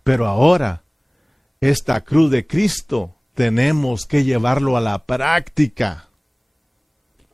Pero ahora, esta cruz de Cristo tenemos que llevarlo a la práctica.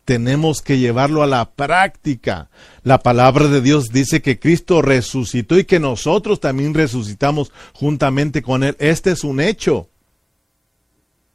Tenemos que llevarlo a la práctica. La palabra de Dios dice que Cristo resucitó y que nosotros también resucitamos juntamente con Él. Este es un hecho.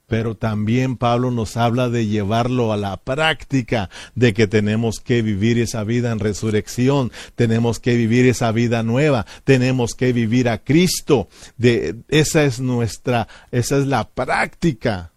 Pero también Pablo nos habla de llevarlo a la práctica, de que tenemos que vivir esa vida en resurrección, tenemos que vivir esa vida nueva, tenemos que vivir a Cristo. De, esa es nuestra, esa es la práctica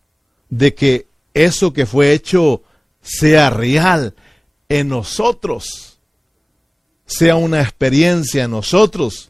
de que eso que fue hecho sea real en nosotros, sea una experiencia en nosotros.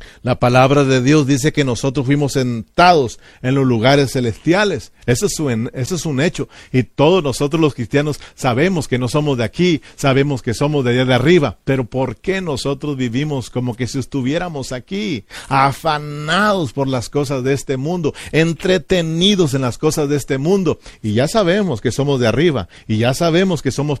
La palabra de Dios dice que nosotros fuimos sentados en los lugares celestiales. Eso es, un, eso es un hecho. Y todos nosotros los cristianos sabemos que no somos de aquí, sabemos que somos de allá de arriba. Pero ¿por qué nosotros vivimos como que si estuviéramos aquí, afanados por las cosas de este mundo, entretenidos en las cosas de este mundo? Y ya sabemos que somos de arriba y ya sabemos que somos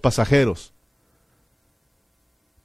pasajeros.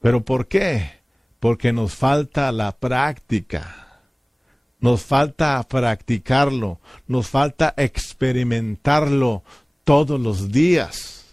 Pero ¿por qué? Porque nos falta la práctica, nos falta practicarlo, nos falta experimentarlo todos los días.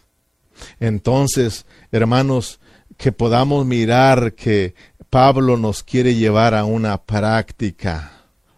Entonces, hermanos, que podamos mirar que Pablo nos quiere llevar a una práctica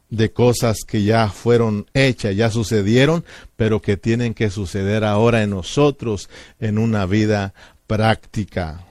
de cosas que ya fueron hechas, ya sucedieron, pero que tienen que suceder ahora en nosotros en una vida práctica.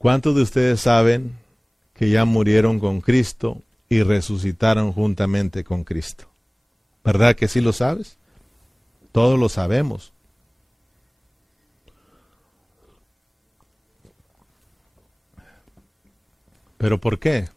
¿Cuántos de ustedes saben que ya murieron con Cristo y resucitaron juntamente con Cristo? ¿Verdad que sí lo sabes? Todos lo sabemos. ¿Pero por qué?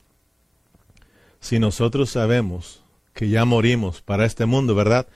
Si nosotros sabemos que ya morimos para este mundo, ¿verdad?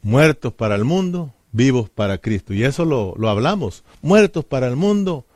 Muertos para el mundo, vivos para Cristo. Y eso lo, lo hablamos. Muertos para el mundo,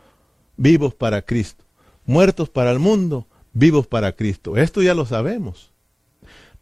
vivos para Cristo. Muertos para el mundo, vivos para Cristo. Esto ya lo sabemos.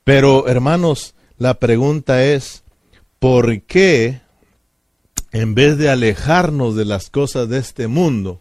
Pero hermanos, la pregunta es, ¿por qué en vez de alejarnos de las cosas de este mundo,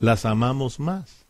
las amamos más?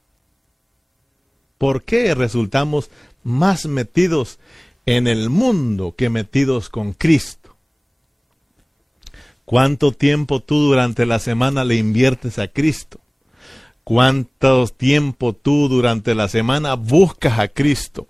¿Por qué resultamos más metidos en el mundo que metidos con Cristo? ¿Cuánto tiempo tú durante la semana le inviertes a Cristo? Cuánto tiempo tú durante la semana buscas a Cristo.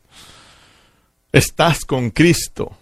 Estás con Cristo.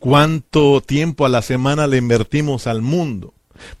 ¿Cuánto tiempo a la semana le invertimos al mundo?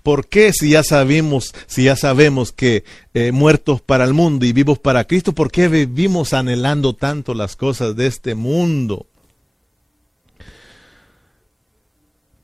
¿Por qué si ya sabemos, si ya sabemos que eh, muertos para el mundo y vivos para Cristo, por qué vivimos anhelando tanto las cosas de este mundo?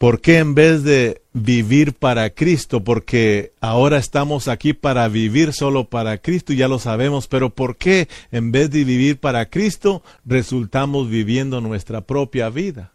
¿Por qué en vez de vivir para Cristo? Porque ahora estamos aquí para vivir solo para Cristo, ya lo sabemos, pero ¿por qué en vez de vivir para Cristo resultamos viviendo nuestra propia vida?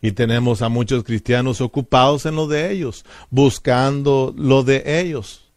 Y tenemos a muchos cristianos ocupados en lo de ellos, buscando lo de ellos.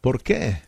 ¿Por qué?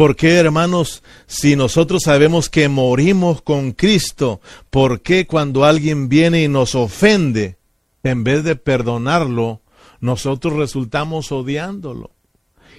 ¿Por qué, hermanos, si nosotros sabemos que morimos con Cristo, por qué cuando alguien viene y nos ofende, en vez de perdonarlo, nosotros resultamos odiándolo?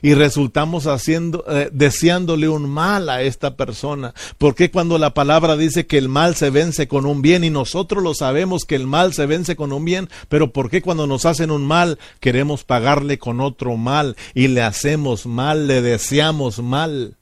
Y resultamos haciendo, eh, deseándole un mal a esta persona. Porque cuando la palabra dice que el mal se vence con un bien y nosotros lo sabemos que el mal se vence con un bien, pero por qué cuando nos hacen un mal queremos pagarle con otro mal y le hacemos mal, le deseamos mal?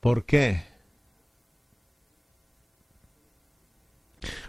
¿Por qué?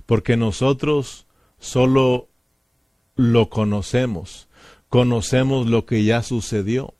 Porque nosotros solo lo conocemos conocemos lo que ya sucedió,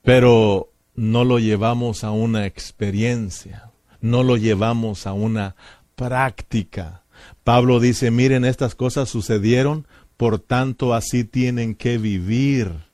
pero no lo llevamos a una experiencia, no lo llevamos a una práctica. Pablo dice, miren, estas cosas sucedieron, por tanto así tienen que vivir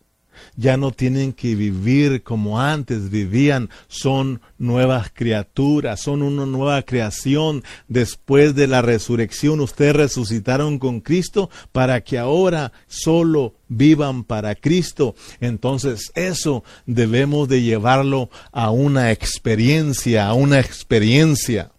ya no tienen que vivir como antes vivían, son nuevas criaturas, son una nueva creación. Después de la resurrección, ustedes resucitaron con Cristo para que ahora solo vivan para Cristo. Entonces eso debemos de llevarlo a una experiencia, a una experiencia.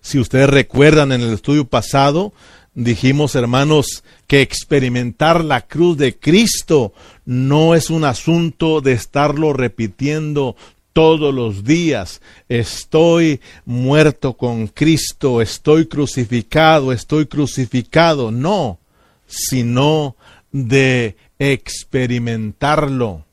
Si ustedes recuerdan en el estudio pasado, dijimos, hermanos, que experimentar la cruz de Cristo no es un asunto de estarlo repitiendo todos los días. Estoy muerto con Cristo, estoy crucificado, estoy crucificado. No, sino de experimentarlo,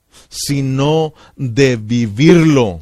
sino de vivirlo.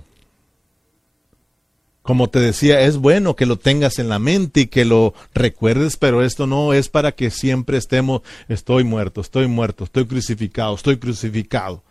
Como te decía, es bueno que lo tengas en la mente y que lo recuerdes, pero esto no es para que siempre estemos, estoy muerto, estoy muerto, estoy crucificado, estoy crucificado.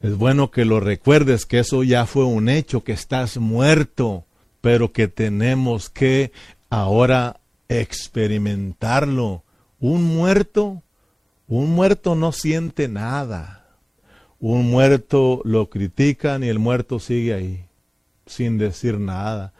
Es bueno que lo recuerdes, que eso ya fue un hecho, que estás muerto, pero que tenemos que ahora experimentarlo. Un muerto, un muerto no siente nada. Un muerto lo critican y el muerto sigue ahí sin decir nada,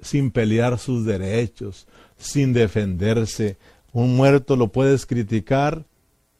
sin pelear sus derechos, sin defenderse. Un muerto lo puedes criticar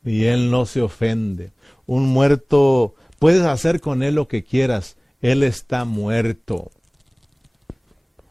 y él no se ofende. Un muerto puedes hacer con él lo que quieras, él está muerto.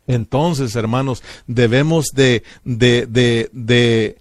Entonces, hermanos, debemos de, de, de, de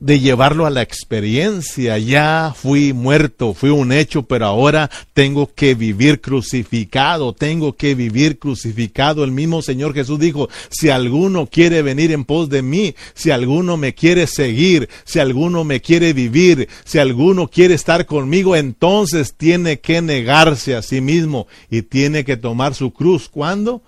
de llevarlo a la experiencia. Ya fui muerto, fui un hecho, pero ahora tengo que vivir crucificado, tengo que vivir crucificado. El mismo Señor Jesús dijo, si alguno quiere venir en pos de mí, si alguno me quiere seguir, si alguno me quiere vivir, si alguno quiere estar conmigo, entonces tiene que negarse a sí mismo y tiene que tomar su cruz. ¿Cuándo?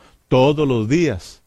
Todos los días.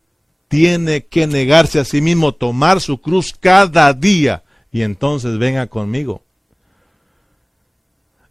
Tiene que negarse a sí mismo, tomar su cruz cada día y entonces venga conmigo.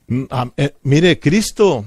Mm, eh, mire, Cristo,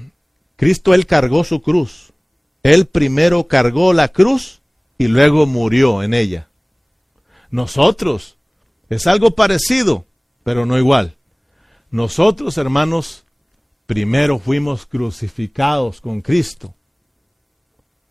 Cristo él cargó su cruz. Él primero cargó la cruz y luego murió en ella. Nosotros, es algo parecido, pero no igual. Nosotros, hermanos, primero fuimos crucificados con Cristo.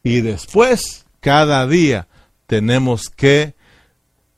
Y después, cada día, tenemos que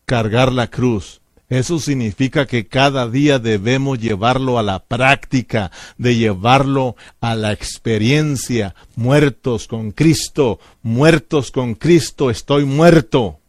cargar la cruz eso significa que cada día debemos llevarlo a la práctica, de llevarlo a la experiencia. Muertos con Cristo, muertos con Cristo, estoy muerto.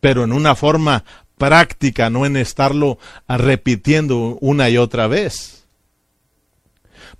Pero en una forma práctica, no en estarlo repitiendo una y otra vez.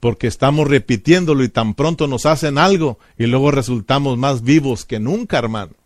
Porque estamos repitiéndolo y tan pronto nos hacen algo y luego resultamos más vivos que nunca, hermano.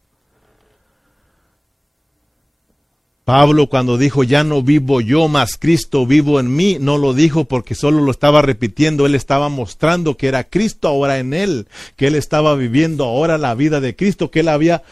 Pablo cuando dijo, ya no vivo yo, más Cristo vivo en mí, no lo dijo porque solo lo estaba repitiendo, él estaba mostrando que era Cristo ahora en él, que él estaba viviendo ahora la vida de Cristo, que él había,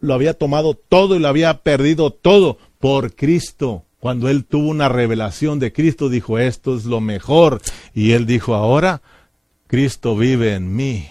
lo había tomado todo y lo había perdido todo por Cristo. Cuando él tuvo una revelación de Cristo, dijo, esto es lo mejor. Y él dijo, ahora Cristo vive en mí.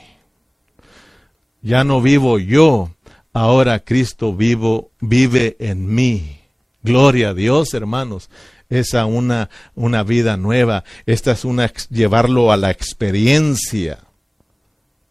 Ya no vivo yo, ahora Cristo vivo, vive en mí. Gloria a Dios, hermanos. Esa una, una vida nueva. Esta es una llevarlo a la experiencia.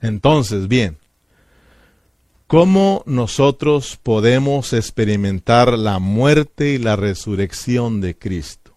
Entonces, bien, ¿cómo nosotros podemos experimentar la muerte y la resurrección de Cristo?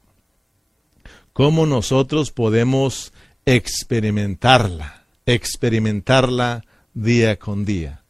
¿Cómo nosotros podemos experimentarla? Experimentarla día con día.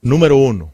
Número uno,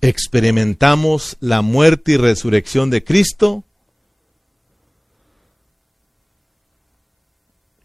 experimentamos la muerte y resurrección de Cristo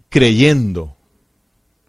creyendo,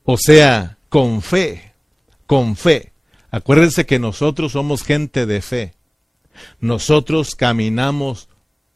o sea, con fe, con fe. Acuérdense que nosotros somos gente de fe. Nosotros caminamos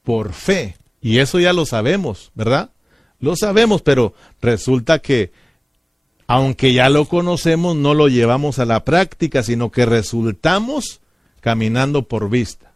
por fe. Y eso ya lo sabemos, ¿verdad? Lo sabemos, pero resulta que aunque ya lo conocemos, no lo llevamos a la práctica, sino que resultamos caminando por vista.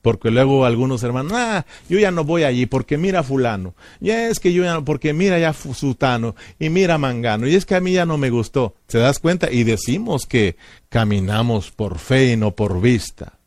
Porque luego algunos hermanos, ah, yo ya no voy allí porque mira fulano. Ya es que yo ya no, porque mira ya sutano y mira mangano. Y es que a mí ya no me gustó. ¿Se das cuenta? Y decimos que caminamos por fe y no por vista.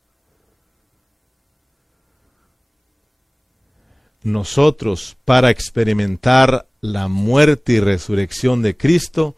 nosotros para experimentar la muerte y resurrección de Cristo,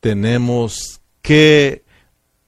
tenemos que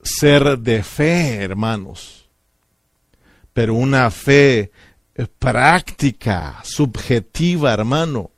ser de fe, hermanos. Pero una fe práctica, subjetiva, hermano.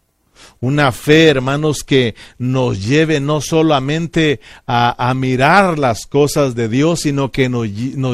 Una fe, hermanos, que nos lleve no solamente a, mirar las cosas de Dios, sino que nos,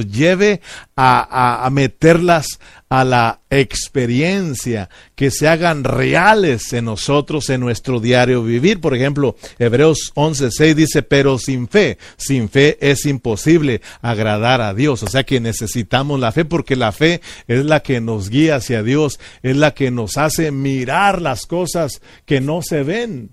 lleve a, a, meterlas a la experiencia, que se hagan reales en nosotros, en nuestro diario vivir. Por ejemplo, Hebreos 11.6 dice, pero sin fe, sin fe es imposible agradar a Dios. O sea que necesitamos la fe porque la fe es la que nos guía hacia Dios, es la que nos hace mirar las cosas que no se ven.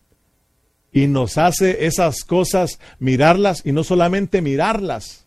Y nos hace esas cosas mirarlas y no solamente mirarlas,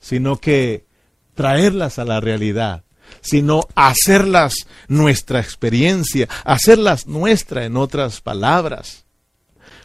sino que traerlas a la realidad, sino hacerlas nuestra experiencia, hacerlas nuestra en otras palabras.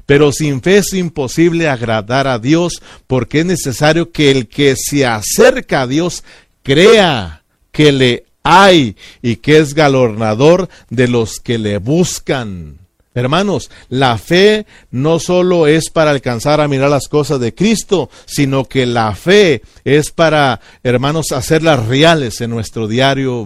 Pero sin fe es imposible agradar a Dios porque es necesario que el que se acerca a Dios crea que le hay y que es galardonador de los que le buscan. Hermanos, la fe no solo es para alcanzar a mirar las cosas de Cristo, sino que la fe es para, hermanos, hacerlas reales en nuestro diario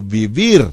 vivir.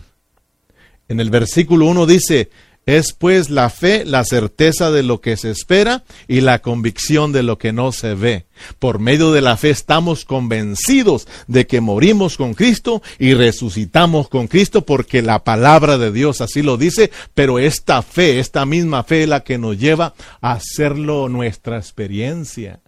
En el versículo 1 dice, es pues la fe la certeza de lo que se espera y la convicción de lo que no se ve. Por medio de la fe estamos convencidos de que morimos con Cristo y resucitamos con Cristo porque la palabra de Dios así lo dice, pero esta fe, esta misma fe es la que nos lleva a hacerlo nuestra experiencia.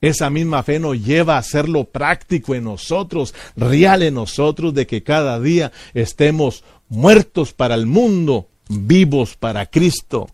Esa misma fe nos lleva a hacerlo práctico en nosotros, real en nosotros, de que cada día estemos muertos para el mundo vivos para Cristo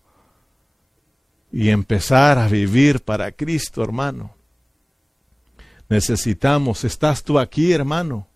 y empezar a vivir para Cristo, hermano. Necesitamos, ¿estás tú aquí, hermano?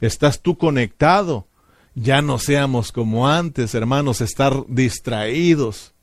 ¿Estás tú conectado? Ya no seamos como antes, hermanos, estar distraídos.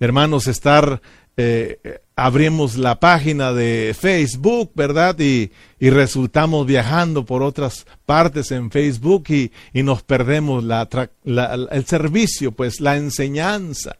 Hermanos, estar eh, abrimos la página de Facebook, ¿verdad? Y, y, resultamos viajando por otras partes en Facebook y, y nos perdemos la, el servicio, pues la enseñanza.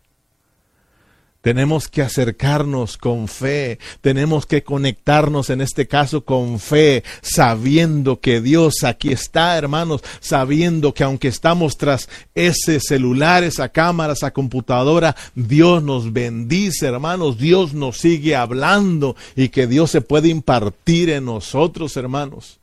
Tenemos que acercarnos con fe, tenemos que conectarnos en este caso con fe, sabiendo que Dios aquí está, hermanos, sabiendo que aunque estamos tras ese celular, esa cámara, esa computadora, Dios nos bendice, hermanos, Dios nos sigue hablando y que Dios se puede impartir en nosotros, hermanos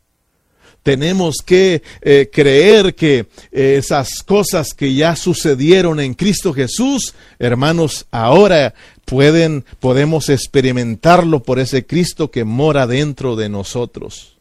tenemos que eh, creer que eh, esas cosas que ya sucedieron en Cristo Jesús, hermanos, ahora pueden, podemos experimentarlo por ese Cristo que mora dentro de nosotros.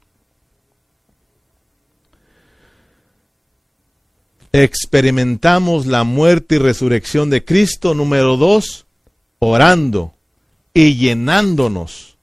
Experimentamos la muerte y resurrección de Cristo, número dos, orando y llenándonos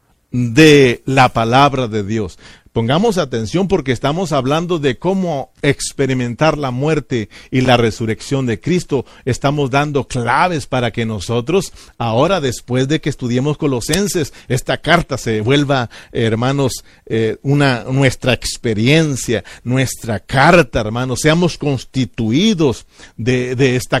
de la palabra de Dios. Pongamos atención porque estamos hablando de cómo experimentar la muerte y la resurrección de Cristo. Estamos dando claves para que nosotros, ahora después de que estudiemos Colosenses, esta carta se vuelva, hermanos, eh, una nuestra experiencia, nuestra carta, hermanos, seamos constituidos de, de esta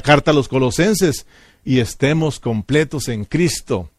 carta a los Colosenses y estemos completos en Cristo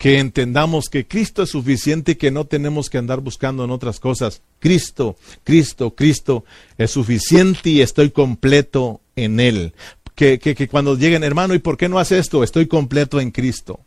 que entendamos que Cristo es suficiente y que no tenemos que andar buscando en otras cosas. Cristo, Cristo, Cristo es suficiente y estoy completo en Él. Que, que, cuando lleguen, hermano, ¿y por qué no hace esto? Estoy completo en Cristo.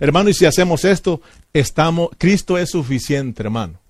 Hermano, y si hacemos esto, estamos, Cristo es suficiente, hermano.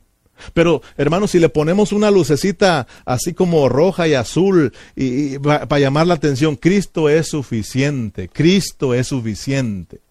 Pero, hermano, si le ponemos una lucecita así como roja y azul y, para llamar la atención, Cristo es suficiente, Cristo es suficiente.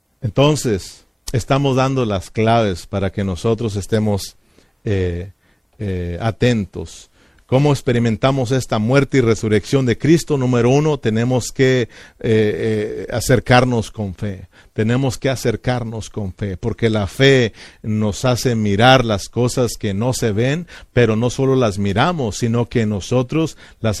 Entonces, estamos dando las claves para que nosotros estemos eh, eh, atentos. ¿Cómo experimentamos esta muerte y resurrección de Cristo? Número uno, tenemos que eh, acercarnos con fe tenemos que acercarnos con fe, porque la fe nos hace mirar las cosas que no se ven, pero no solo las miramos, sino que nosotros las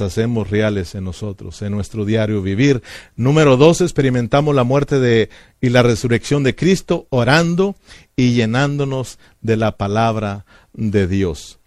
hacemos reales en nosotros, en nuestro diario vivir. Número dos, experimentamos la muerte de, y la resurrección de Cristo orando y llenándonos de la palabra de Dios.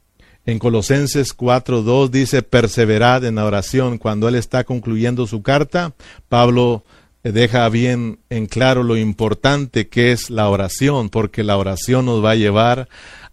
En Colosenses 4.2 dice, perseverad en la oración. Cuando él está concluyendo su carta, Pablo deja bien en claro lo importante que es la oración, porque la oración nos va a llevar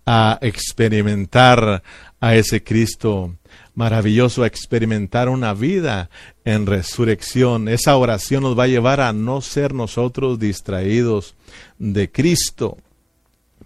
a experimentar a ese Cristo, maravilloso experimentar una vida en resurrección. Esa oración nos va a llevar a no ser nosotros distraídos de Cristo.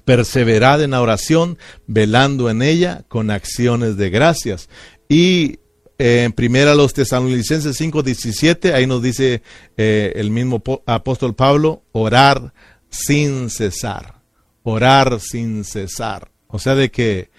Perseverad en la oración, velando en ella con acciones de gracias. Y eh, en primera los tesalonicenses 5:17, ahí nos dice eh, el mismo apóstol Pablo, orar sin cesar, orar sin cesar. O sea, de que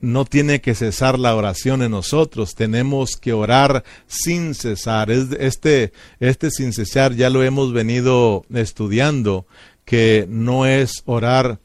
no tiene que cesar la oración en nosotros, tenemos que orar sin cesar. Este, este sin cesar ya lo hemos venido estudiando, que no es orar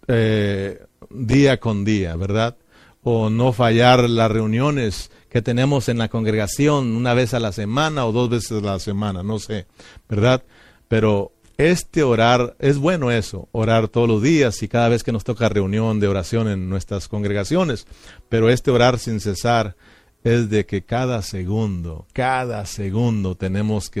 eh, día con día, ¿verdad? O no fallar las reuniones que tenemos en la congregación una vez a la semana o dos veces a la semana, no sé, ¿verdad? Pero este orar, es bueno eso, orar todos los días y cada vez que nos toca reunión de oración en nuestras congregaciones, pero este orar sin cesar es de que cada segundo, cada segundo tenemos que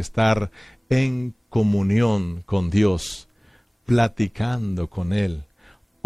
estar en comunión con Dios, platicando con Él,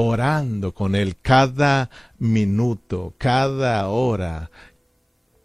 orando con Él cada minuto, cada hora,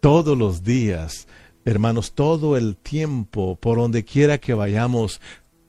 todos los días. Hermanos, todo el tiempo, por donde quiera que vayamos,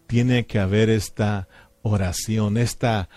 tiene que haber esta oración, esta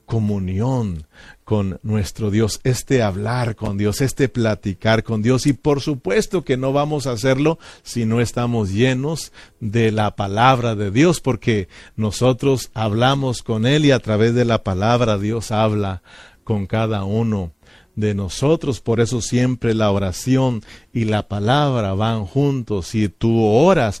comunión con nuestro Dios, este hablar con Dios, este platicar con Dios. Y por supuesto que no vamos a hacerlo si no estamos llenos de la palabra de Dios, porque nosotros hablamos con Él y a través de la palabra Dios habla con cada uno de nosotros. Por eso siempre la oración y la palabra van juntos. Si tú oras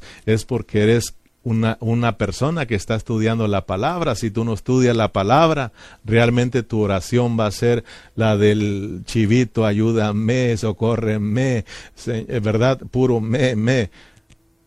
es porque eres una, una, persona que está estudiando la palabra. Si tú no estudias la palabra, realmente tu oración va a ser la del chivito, ayúdame, socórreme, eh, ¿verdad? Puro me, me.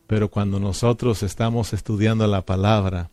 Pero cuando nosotros estamos estudiando la palabra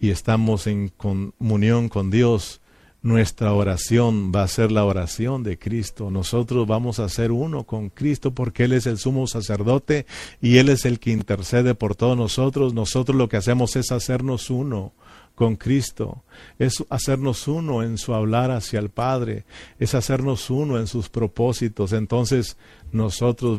y estamos en comunión con Dios, nuestra oración va a ser la oración de Cristo. Nosotros vamos a ser uno con Cristo porque Él es el sumo sacerdote y Él es el que intercede por todos nosotros. Nosotros lo que hacemos es hacernos uno con Cristo, es hacernos uno en su hablar hacia el Padre, es hacernos uno en sus propósitos. Entonces nosotros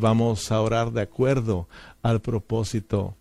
vamos a orar de acuerdo al propósito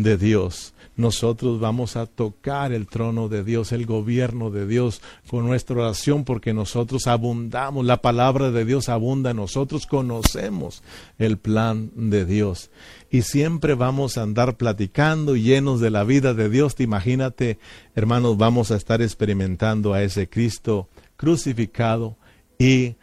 de Dios nosotros vamos a tocar el trono de Dios, el gobierno de Dios con nuestra oración porque nosotros abundamos, la palabra de Dios abunda nosotros, conocemos el plan de Dios y siempre vamos a andar platicando llenos de la vida de Dios. Te imagínate, hermanos, vamos a estar experimentando a ese Cristo crucificado y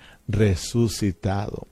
resucitado.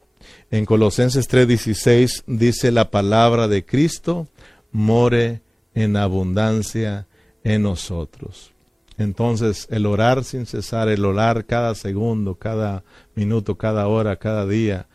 En Colosenses 3:16 dice la palabra de Cristo, more en abundancia en nosotros. Entonces, el orar sin cesar, el orar cada segundo, cada minuto, cada hora, cada día,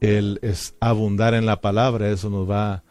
el es abundar en la palabra, eso nos va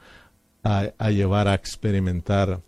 a, llevar a experimentar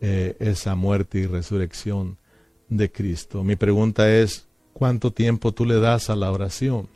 eh, esa muerte y resurrección de Cristo. Mi pregunta es, ¿cuánto tiempo tú le das a la oración?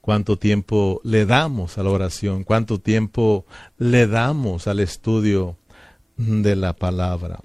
Cuánto tiempo le damos a la oración, cuánto tiempo le damos al estudio de la palabra.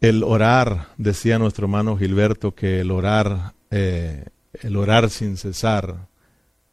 El orar, decía nuestro hermano Gilberto, que el orar, eh, el orar sin cesar,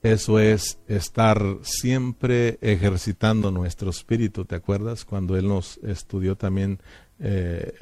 eso es estar siempre ejercitando nuestro espíritu. ¿Te acuerdas cuando él nos estudió también eh,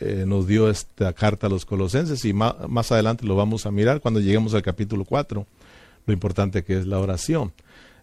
eh, nos dio esta carta a los colosenses y más, adelante lo vamos a mirar cuando lleguemos al capítulo 4, lo importante que es la oración.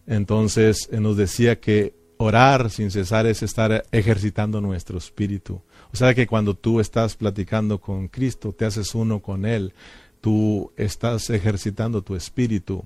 Entonces nos decía que orar sin cesar es estar ejercitando nuestro espíritu. O sea que cuando tú estás platicando con Cristo, te haces uno con Él, tú estás ejercitando tu espíritu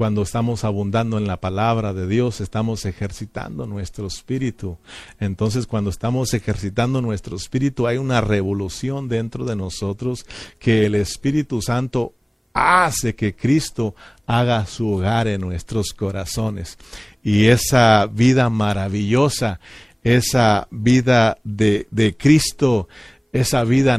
cuando estamos abundando en la palabra de Dios, estamos ejercitando nuestro espíritu. Entonces, cuando estamos ejercitando nuestro espíritu, hay una revolución dentro de nosotros que el Espíritu Santo hace que Cristo haga su hogar en nuestros corazones. Y esa vida maravillosa, esa vida de, de Cristo esa vida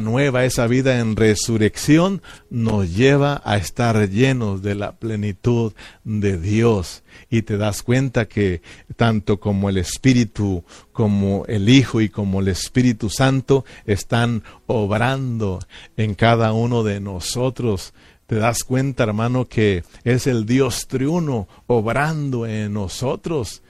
nueva, esa vida en resurrección, nos lleva a estar llenos de la plenitud de Dios. Y te das cuenta que tanto como el Espíritu, como el Hijo y como el Espíritu Santo están obrando en cada uno de nosotros te das cuenta, hermano, que es el Dios triuno obrando en nosotros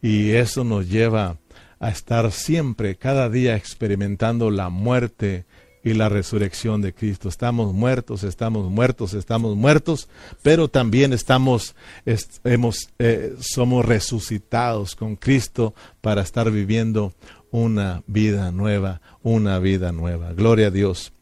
y eso nos lleva a estar siempre, cada día experimentando la muerte y la resurrección de Cristo. Estamos muertos, estamos muertos, estamos muertos, pero también estamos, hemos, eh, somos resucitados con Cristo para estar viviendo una vida nueva, una vida nueva. Gloria a Dios.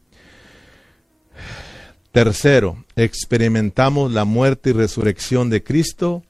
Tercero, experimentamos la muerte y resurrección de Cristo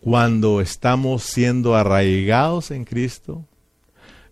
cuando estamos siendo arraigados en Cristo,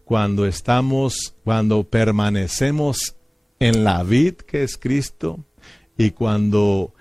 cuando estamos, cuando permanecemos en la vid que es Cristo y cuando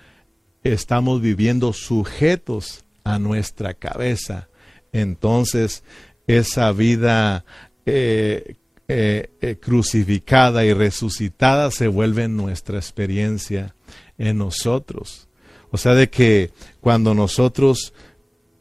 estamos viviendo sujetos a nuestra cabeza, entonces esa vida eh, eh, eh, crucificada y resucitada se vuelve nuestra experiencia en nosotros. O sea, de que cuando nosotros,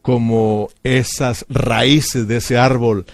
como esas raíces de ese árbol,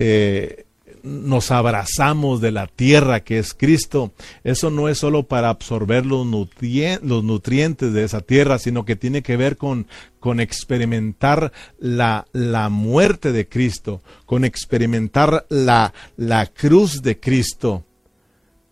eh, nos abrazamos de la tierra que es Cristo, eso no es solo para absorber los, los nutrientes de esa tierra, sino que tiene que ver con, con experimentar la, la, muerte de Cristo, con experimentar la, la cruz de Cristo.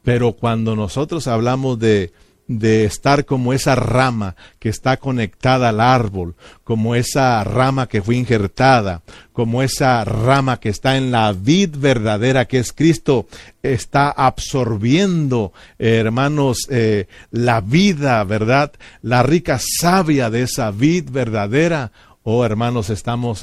Pero cuando nosotros hablamos de, de estar como esa rama que está conectada al árbol, como esa rama que fue injertada, como esa rama que está en la vid verdadera que es Cristo, está absorbiendo, hermanos, eh, la vida, ¿verdad? La rica savia de esa vid verdadera Oh, hermanos, estamos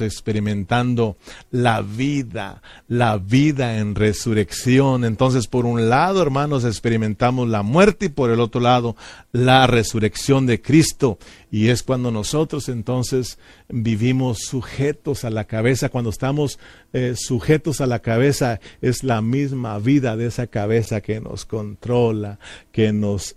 experimentando la vida, la vida en resurrección. Entonces, por un lado, hermanos, experimentamos la muerte y por el otro lado, la resurrección de Cristo. Y es cuando nosotros entonces vivimos sujetos a la cabeza. Cuando estamos eh, sujetos a la cabeza, es la misma vida de esa cabeza que nos controla, que nos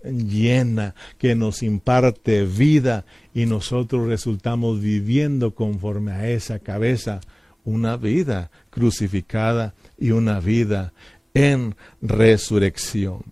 llena, que nos imparte vida y nosotros resultamos viviendo conforme a esa cabeza una vida crucificada y una vida en resurrección.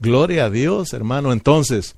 Gloria a Dios, hermano. Entonces,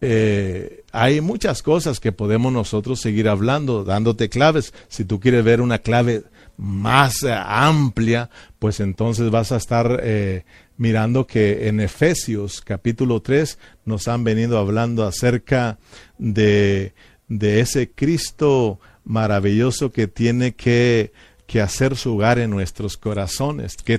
eh, hay muchas cosas que podemos nosotros seguir hablando, dándote claves. Si tú quieres ver una clave más eh, amplia, pues entonces vas a estar eh, mirando que en Efesios capítulo 3 nos han venido hablando acerca de, de ese Cristo maravilloso que tiene que, que hacer su hogar en nuestros corazones, que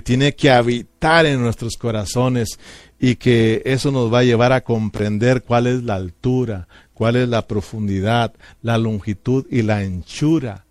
tiene que habitar en nuestros corazones y que eso nos va a llevar a comprender cuál es la altura, cuál es la profundidad, la longitud y la anchura.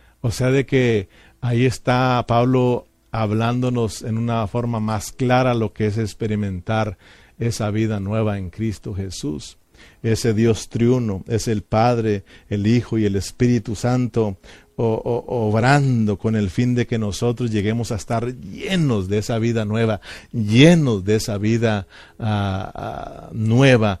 O sea, de que ahí está Pablo hablándonos en una forma más clara lo que es experimentar esa vida nueva en Cristo Jesús. Ese Dios triuno es el Padre, el Hijo y el Espíritu Santo obrando con el fin de que nosotros lleguemos a estar llenos de esa vida nueva, llenos de esa vida ah, ah, nueva,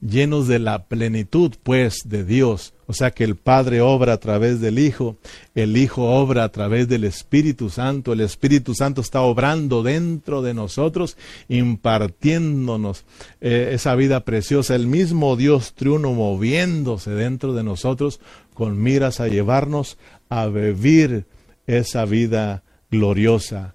llenos de la plenitud pues de Dios. O sea que el Padre obra a través del Hijo, el Hijo obra a través del Espíritu Santo, el Espíritu Santo está obrando dentro de nosotros, impartiéndonos eh, esa vida preciosa, el mismo Dios triuno moviéndose dentro de nosotros con miras a llevarnos a vivir esa vida gloriosa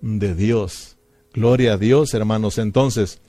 de Dios. Gloria a Dios, hermanos. Entonces,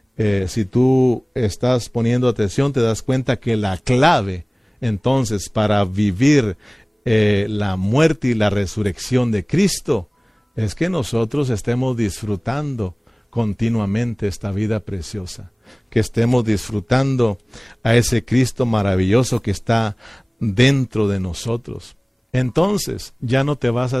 eh, si tú estás poniendo atención, te das cuenta que la clave, entonces, para vivir eh, la muerte y la resurrección de Cristo, es que nosotros estemos disfrutando continuamente esta vida preciosa, que estemos disfrutando a ese Cristo maravilloso que está dentro de nosotros entonces ya no te vas a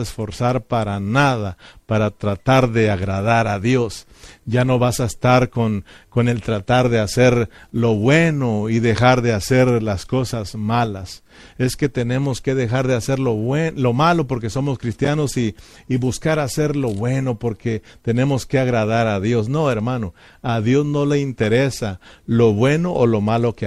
esforzar para nada para tratar de agradar a Dios. Ya no vas a estar con, con el tratar de hacer lo bueno y dejar de hacer las cosas malas. Es que tenemos que dejar de hacer lo, bueno, lo malo porque somos cristianos y, y buscar hacer lo bueno porque tenemos que agradar a Dios. No, hermano, a Dios no le interesa lo bueno o lo malo que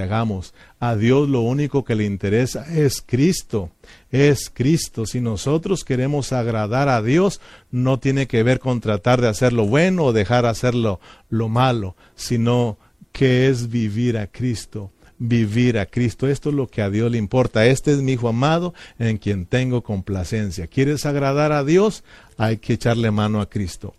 hagamos. A Dios lo único que le interesa es Cristo es Cristo. Si nosotros queremos agradar a Dios, no tiene que ver con tratar de hacer lo bueno o dejar hacer lo, malo, sino que es vivir a Cristo, vivir a Cristo. Esto es lo que a Dios le importa. Este es mi Hijo amado en quien tengo complacencia. ¿Quieres agradar a Dios? Hay que echarle mano a Cristo.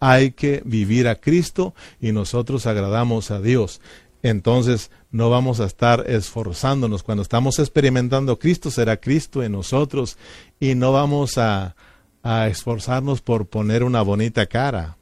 Hay que vivir a Cristo y nosotros agradamos a Dios. Entonces no vamos a estar esforzándonos. Cuando estamos experimentando Cristo, será Cristo en nosotros y no vamos a, a esforzarnos por poner una bonita cara.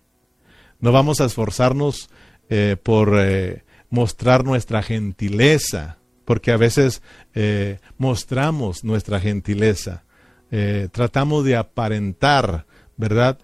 No vamos a esforzarnos eh, por eh, mostrar nuestra gentileza, porque a veces eh, mostramos nuestra gentileza. tratamos de aparentar, ¿verdad?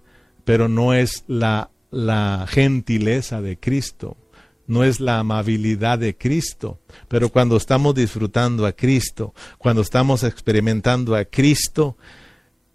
Pero no es la, la gentileza de Cristo no es la amabilidad de Cristo. Pero cuando estamos disfrutando a Cristo, cuando estamos experimentando a Cristo,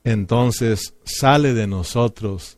entonces sale de nosotros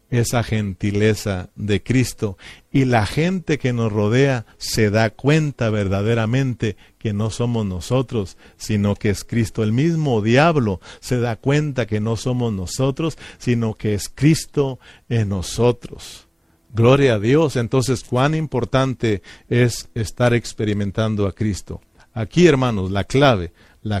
esa gentileza de Cristo y la gente que nos rodea se da cuenta verdaderamente que no somos nosotros, sino que es Cristo. El mismo diablo se da cuenta que no somos nosotros, sino que es Cristo en nosotros. Gloria a Dios. Entonces, cuán importante es estar experimentando a Cristo. Aquí, hermanos, la clave, la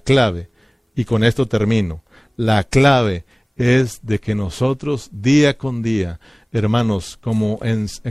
clave, y con esto termino, la clave es de que nosotros día con día, hermanos, como,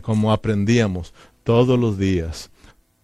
como aprendíamos todos los días,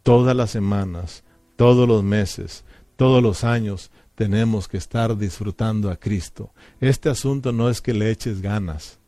todas las semanas, todos los meses, todos los años, tenemos que estar disfrutando a Cristo. Este asunto no es que le eches ganas.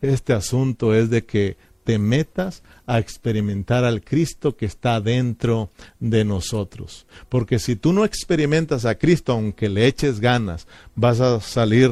Este asunto es de que te metas a experimentar al Cristo que está dentro de nosotros. Porque si tú no experimentas a Cristo, aunque le eches ganas, vas a salir,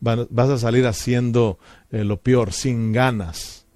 vas a salir haciendo eh, lo peor, sin ganas.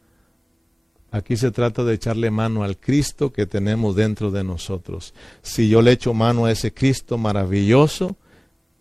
Aquí se trata de echarle mano al Cristo que tenemos dentro de nosotros. Si yo le echo mano a ese Cristo maravilloso,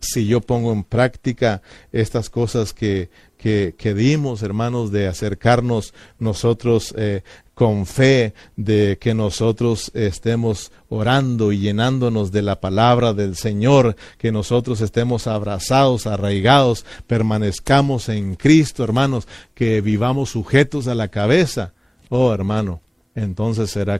si yo pongo en práctica estas cosas que, que, dimos, hermanos, de acercarnos nosotros eh, con fe, de que nosotros estemos orando y llenándonos de la palabra del Señor, que nosotros estemos abrazados, arraigados, permanezcamos en Cristo, hermanos, que vivamos sujetos a la cabeza. Oh, hermano, entonces será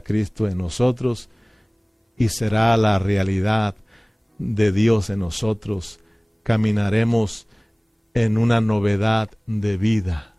Cristo en nosotros y será la realidad de Dios en nosotros. Caminaremos en una novedad de vida.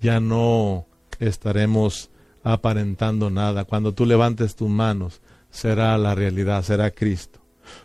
Ya no estaremos aparentando nada. Cuando tú levantes tus manos, será la realidad, será Cristo.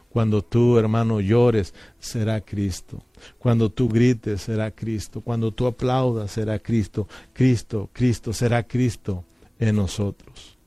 Cuando tú, hermano, llores, será Cristo. Cuando tú grites, será Cristo. Cuando tú aplaudas, será Cristo. Cristo, Cristo, será Cristo en nosotros.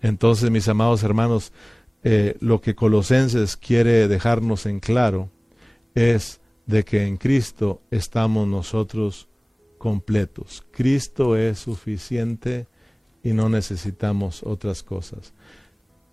Entonces, mis amados hermanos, eh, lo que Colosenses quiere dejarnos en claro es de que en Cristo estamos nosotros completos. Cristo es suficiente y no necesitamos otras cosas.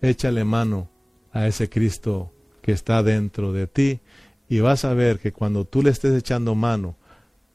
Échale mano a ese Cristo que está dentro de ti y vas a ver que cuando tú le estés echando mano,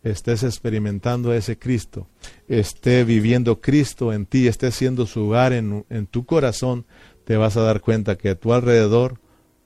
estés experimentando ese Cristo, esté viviendo Cristo en ti, esté siendo su hogar en, en tu corazón, te vas a dar cuenta que a tu alrededor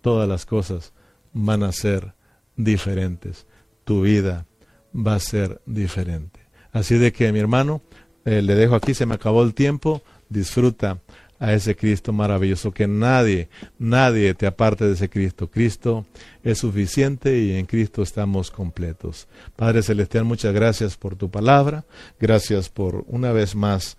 todas las cosas van a ser diferentes. Tu vida va a ser diferente. Así de que mi hermano, eh, le dejo aquí, se me acabó el tiempo, disfruta a ese Cristo maravilloso, que nadie, nadie te aparte de ese Cristo. Cristo es suficiente y en Cristo estamos completos. Padre Celestial, muchas gracias por tu palabra, gracias por una vez más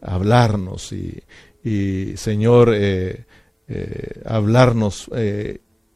hablarnos y, y Señor, eh, eh, hablarnos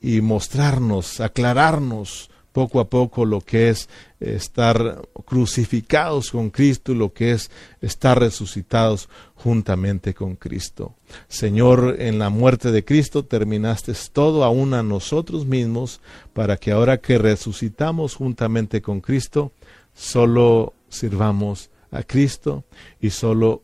y mostrarnos, aclararnos poco a poco lo que es estar crucificados con Cristo lo que es estar resucitados juntamente con Cristo. Señor, en la muerte de Cristo terminaste todo aún a nosotros mismos para que ahora que resucitamos juntamente con Cristo, solo sirvamos a Cristo y solo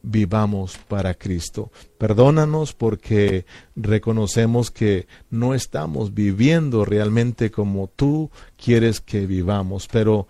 vivamos para Cristo. Perdónanos porque reconocemos que no estamos viviendo realmente como tú quieres que vivamos, pero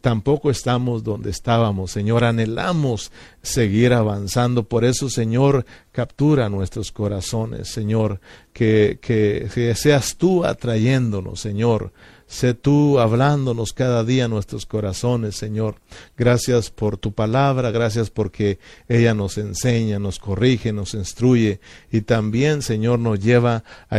tampoco estamos donde estábamos. Señor, anhelamos seguir avanzando. Por eso, Señor, captura nuestros corazones. Señor, que, que, que seas tú atrayéndonos, Señor sé tú hablándonos cada día nuestros corazones, Señor. Gracias por tu palabra, gracias porque ella nos enseña, nos corrige, nos instruye y también, Señor, nos lleva a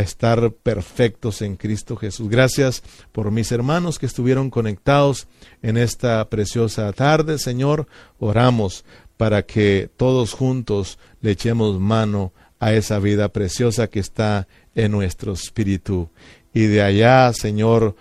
estar perfectos en Cristo Jesús. Gracias por mis hermanos que estuvieron conectados en esta preciosa tarde, Señor. Oramos para que todos juntos le echemos mano a esa vida preciosa que está en nuestro espíritu. Y de allá, Señor,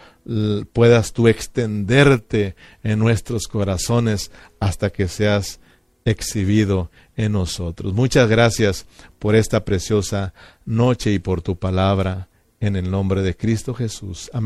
puedas tú extenderte en nuestros corazones hasta que seas exhibido en nosotros. Muchas gracias por esta preciosa noche y por tu palabra. En el nombre de Cristo Jesús. Amén.